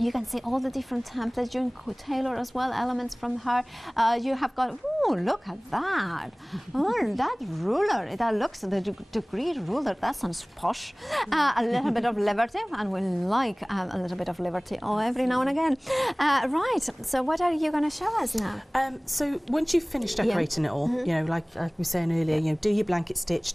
you can see all the different templates. You can tailor as well elements from her. Uh, you have got, oh, look at that. oh, that ruler, that looks, the degree ruler, that sounds posh. Uh, a little bit of liberty, and we like um, a little bit of liberty oh, every now and again. Uh, right, so what are you going to show us now? Um, so once you've finished decorating yeah. it all, mm -hmm. you know, like, like we were saying earlier, you know, do your blanket stitch,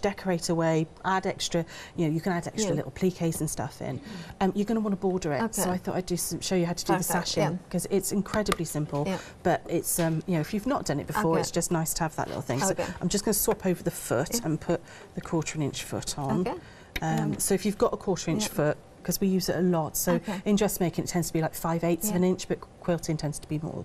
decorate away, add extra, you know, you can add extra yeah. little pliques and stuff in. Um, you're going to want to border it. Okay. So I thought I'd do some show you how to do Perfect, the sashing because yeah. it's incredibly simple. Yeah. But it's, um, you know, if you've not done it before, okay. it's just nice to have that little thing. Okay. So I'm just going to swap over the foot yeah. and put the quarter of an inch foot on. Okay. Um, um so if you've got a quarter inch foot, because we use it a lot. So okay. in dressmaking, it tends to be like five eighths yeah. of an inch, but quilting tends to be more a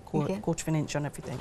quarter, yeah. quarter of an inch on everything.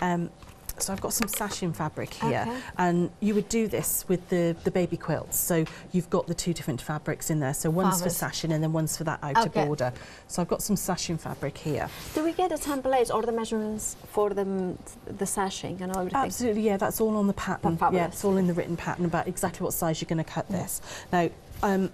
Um, so I've got some sashing fabric here okay. and you would do this with the, the baby quilts. So you've got the two different fabrics in there. So one's for sashing and then one's for that outer okay. border. So I've got some sashing fabric here. Do we get the templates or the measurements for the, the sashing and everything? Absolutely, yeah, that's all on the pattern. Yeah, it's all in the written pattern about exactly what size you're going to cut this. Now, um,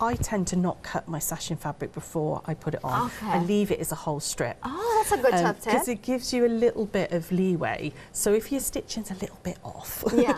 I tend to not cut my sashing fabric before I put it on. Okay. I leave it as a whole strip. Oh, that's a good um, tip. Because it gives you a little bit of leeway. So if your stitching's a little bit off. yeah.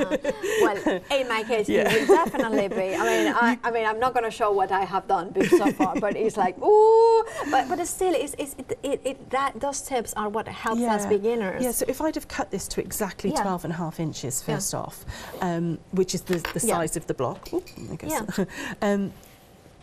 Well, in my case, yeah. it will definitely be. I mean, I, I mean, I'm not going to show what I have done so far, but it's like, ooh. But, but it's still, it's, it's, it, it, it, that, those tips are what helps yeah. us beginners. Yeah, so if I'd have cut this to exactly yeah. 12 and a half inches first off, um, which is the, the size of the block, Ooh, I guess. Yeah. um,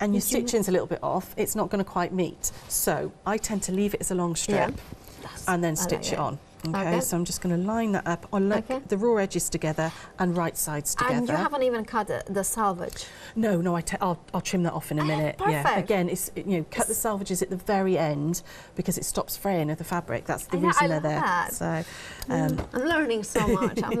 and your stitching's a little bit off, it's not going to quite meet. So I tend to leave it as a long strip yeah. and then stitch like it on. Okay, okay, so I'm just going to line that up. I'll look okay. the raw edges together and right sides together. And you haven't even cut the, the selvage? No, no, I will I'll trim that off in a oh, minute. Perfect. Yeah, again, it's you know, cut the salvages at the very end because it stops fraying of the fabric. That's the reason they're there. That. So, mm, um, I'm learning so much. I'm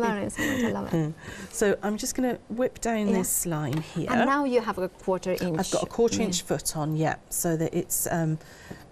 learning so much. I love it. so I'm just going to whip down yeah. this line here. And now you have a quarter inch. I've got a quarter inch foot on, yeah, so that it's um,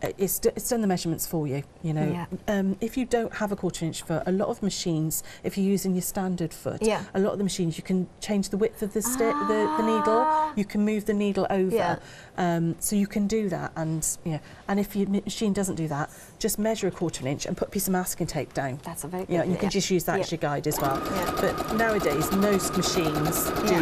it's, it's done the measurements for you. You know, yeah. um, if you don't have a quarter inch foot, a lot of machines, if you're using your standard foot, yeah. a lot of the machines you can change the width of the, ah. the, the needle. Ah. You can move the needle over, yeah. um, so you can do that. And yeah, and if your machine doesn't do that, just measure a quarter inch and put a piece of masking tape down. That's a very good. Yeah, you can just use that as your guide as well. But nowadays, most machines do.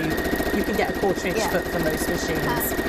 You can get a quarter inch foot for most machines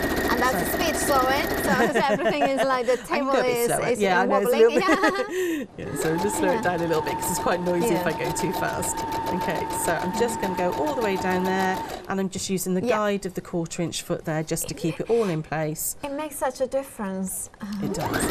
that's a speed slowing, so everything is like the table is, is yeah, wobbling. yeah. yeah, so just slow yeah. it down a little bit because it's quite noisy yeah. if I go too fast. Okay, so I'm just going to go all the way down there and I'm just using the guide of the quarter inch foot there just to keep it all in place. It makes such a difference. It does.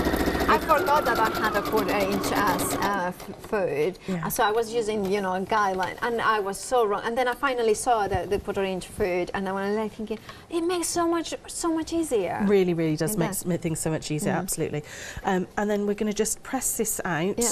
I forgot that I had a quarter inch as uh, foot, yeah. so I was using, you know, a guideline, and I was so wrong. And then I finally saw the, the quarter inch foot, and I was like thinking, it makes so much, so much easier. Really, really does make, make things so much easier. Mm. Absolutely. Um, and then we're going to just press this out. Yeah.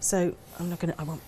So I'm not going to. I won't.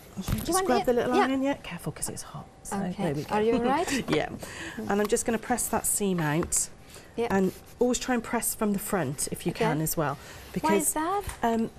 Just grab the little iron yet. Careful because it's hot. So okay. Are you all right? yeah. And I'm just going to press that seam out. Yep. And always try and press from the front if you okay. can as well. Because, Why is that? Um,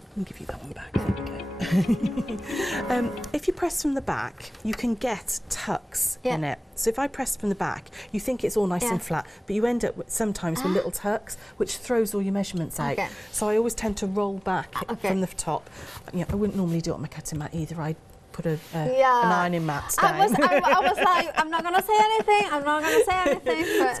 I'll give you that one back. There we go. um, if you press from the back, you can get tucks in it. So if I press from the back, you think it's all nice yeah. and flat, but you end up with, sometimes with little tucks, which throws all your measurements out. Okay. So I always tend to roll back okay. from the top. You know, I wouldn't normally do it on my cutting mat either. I put a, a, Yeah. an ironing mat I was, I, I was like, I'm not going to say anything. I'm not going to say anything. It's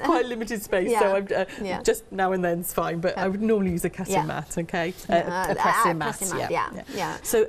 quite limited space, Yeah. so I'm, uh, Yeah. just now and then it's fine. But I would normally use a cutting Yeah. mat, okay? Yeah, a, a uh, pressing mat, mat, yeah, yeah. So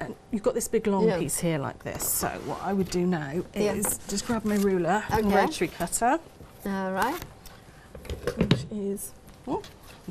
uh, you've got this big long Yeah. piece here like this. So what I would do now Yeah. is just grab my ruler and rotary cutter, All right. which is oh,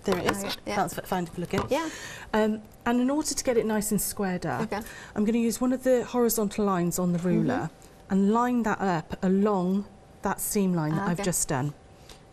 there it is. Okay, yeah. That's fine for looking. Yeah. Um, and in order to get it nice and squared up, Okay. I'm going to use one of the horizontal lines on the ruler and line that up along that seam line that Ah, I've just done.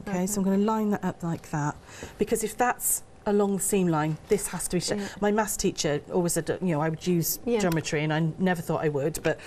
Okay, so I'm going to line that up like that because if that's along the seam line, this has to be. Yeah. My maths teacher always said, you know, I would use Yeah. geometry, and I never thought I would, but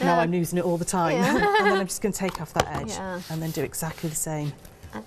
now Yeah. I'm using it all the time. Yeah. and then I'm just going to take off that edge and then do exactly the same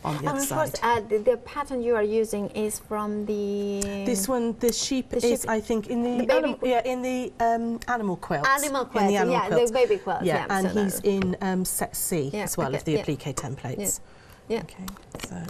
on the and other of course, side. uh, the, the pattern you are using is from the This one, the sheep The is, sheep- I think, in the, the baby anim- yeah, in the um, animal quilt. animal In quilt. the animal yeah, quilt. the baby quilt. Yeah, Yeah, and so he's in um, set C Yeah, as well okay, of the yeah. applique templates. Yeah. Okay, so there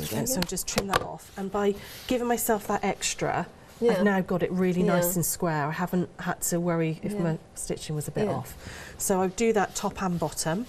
we go. So trim trim that off, and by giving myself that extra, Yeah. I've now got it really nice and square. I haven't had to worry if Yeah. my stitching was a bit Yeah. off. So I do that top and bottom,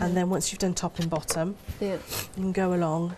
and then once you've done top and bottom, Yeah. you can go along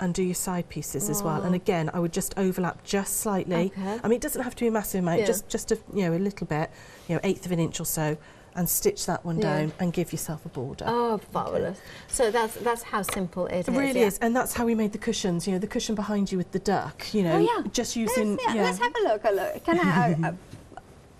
and do your side pieces as well. And Oh. again, I would just overlap just slightly. Okay. I mean, it doesn't have to be a massive amount, Yeah. just just a you know a little bit, you know, eighth of an inch or so, and stitch that one Yeah. down and give yourself a border. Oh, fabulous! So that's that's how simple it It is. really yeah. is, and that's how we made the cushions. You know, the cushion behind you with the duck. You know, Oh, yeah. just using. Let's, yeah, let's have a look. A look. Can I? Uh, uh,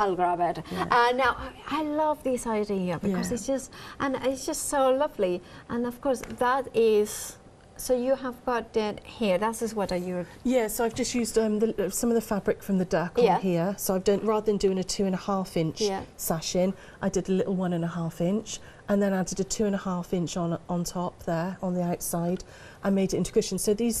I'll grab it. Uh, now, I I love this idea because Yeah. it's just and it's just so lovely. And of course, that is. So you have got it here. That is what are you? Yeah, so I've just used um, the, uh, some of the fabric from the duck Yeah. on here. So I've done rather than doing a two and a half inch Yeah. sash in, I did a little one and a half inch, and then added a two and a half inch on on top there on the outside. I made it into cushions. So these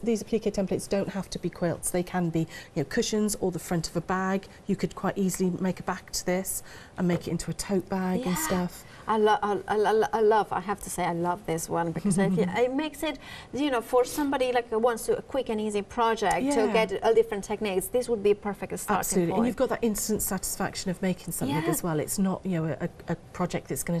these applique templates don't have to be quilts. They can be you know cushions or the front of a bag. You could quite easily make a back to this and make it into a tote bag and stuff. I, lo- I, I, I love. I have to say, I love this one because I it makes it, you know, for somebody like who wants to a quick and easy project to get all different techniques. This would be a perfect starting Absolutely, point. and you've got that instant satisfaction of making something Yeah. as well. It's not you know a, a project that's going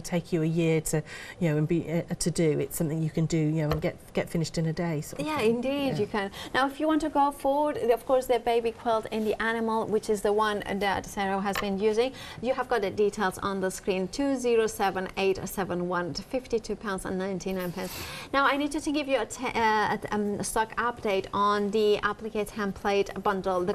to take you a year to you know and be uh, to do. It's something you can do you know and get get finished in a day. Sort of Yeah, thing. indeed, Yeah. you can. Now, if you want to go forward, of course, the baby quilt in the animal, which is the one that Sarah has been using, you have got the details on the screen 207871 52 pounds and 99 pence. Now, I need to give you a, uh, a um, stock update on the applique template bundle, the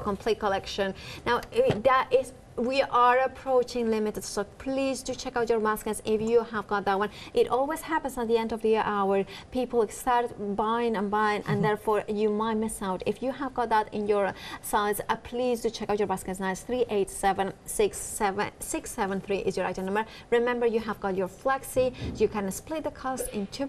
complete collection. Now, that is we are approaching limited stock. Please do check out your baskets if you have got that one. It always happens at the end of the hour. People start buying and buying, and therefore you might miss out. If you have got that in your size, uh, please do check out your baskets. Now it's 387673 is your item number. Remember, you have got your flexi. You can split the cost in two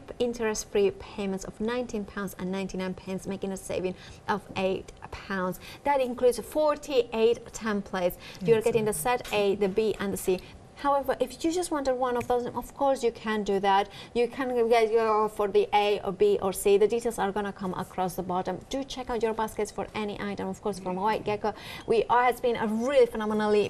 interest-free payments of 19 pounds and 99 pence, making a saving of eight pounds. That includes 48 templates. You're getting the set A, the B, and the C. However, if you just wanted one of those, of course you can do that. You can get your for the A or B or C. The details are going to come across the bottom. Do check out your baskets for any item. Of course, from White Gecko, we are has been a really phenomenally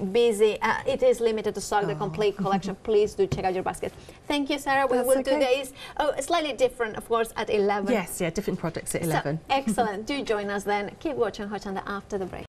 busy. Uh, it is limited to stock, the complete collection. Please do check out your baskets. Thank you, Sarah. We That's will do okay. this. Oh, slightly different, of course, at 11. Yes, yeah, different projects at So, eleven. excellent. Do join us then. Keep watching Hochanda after the break.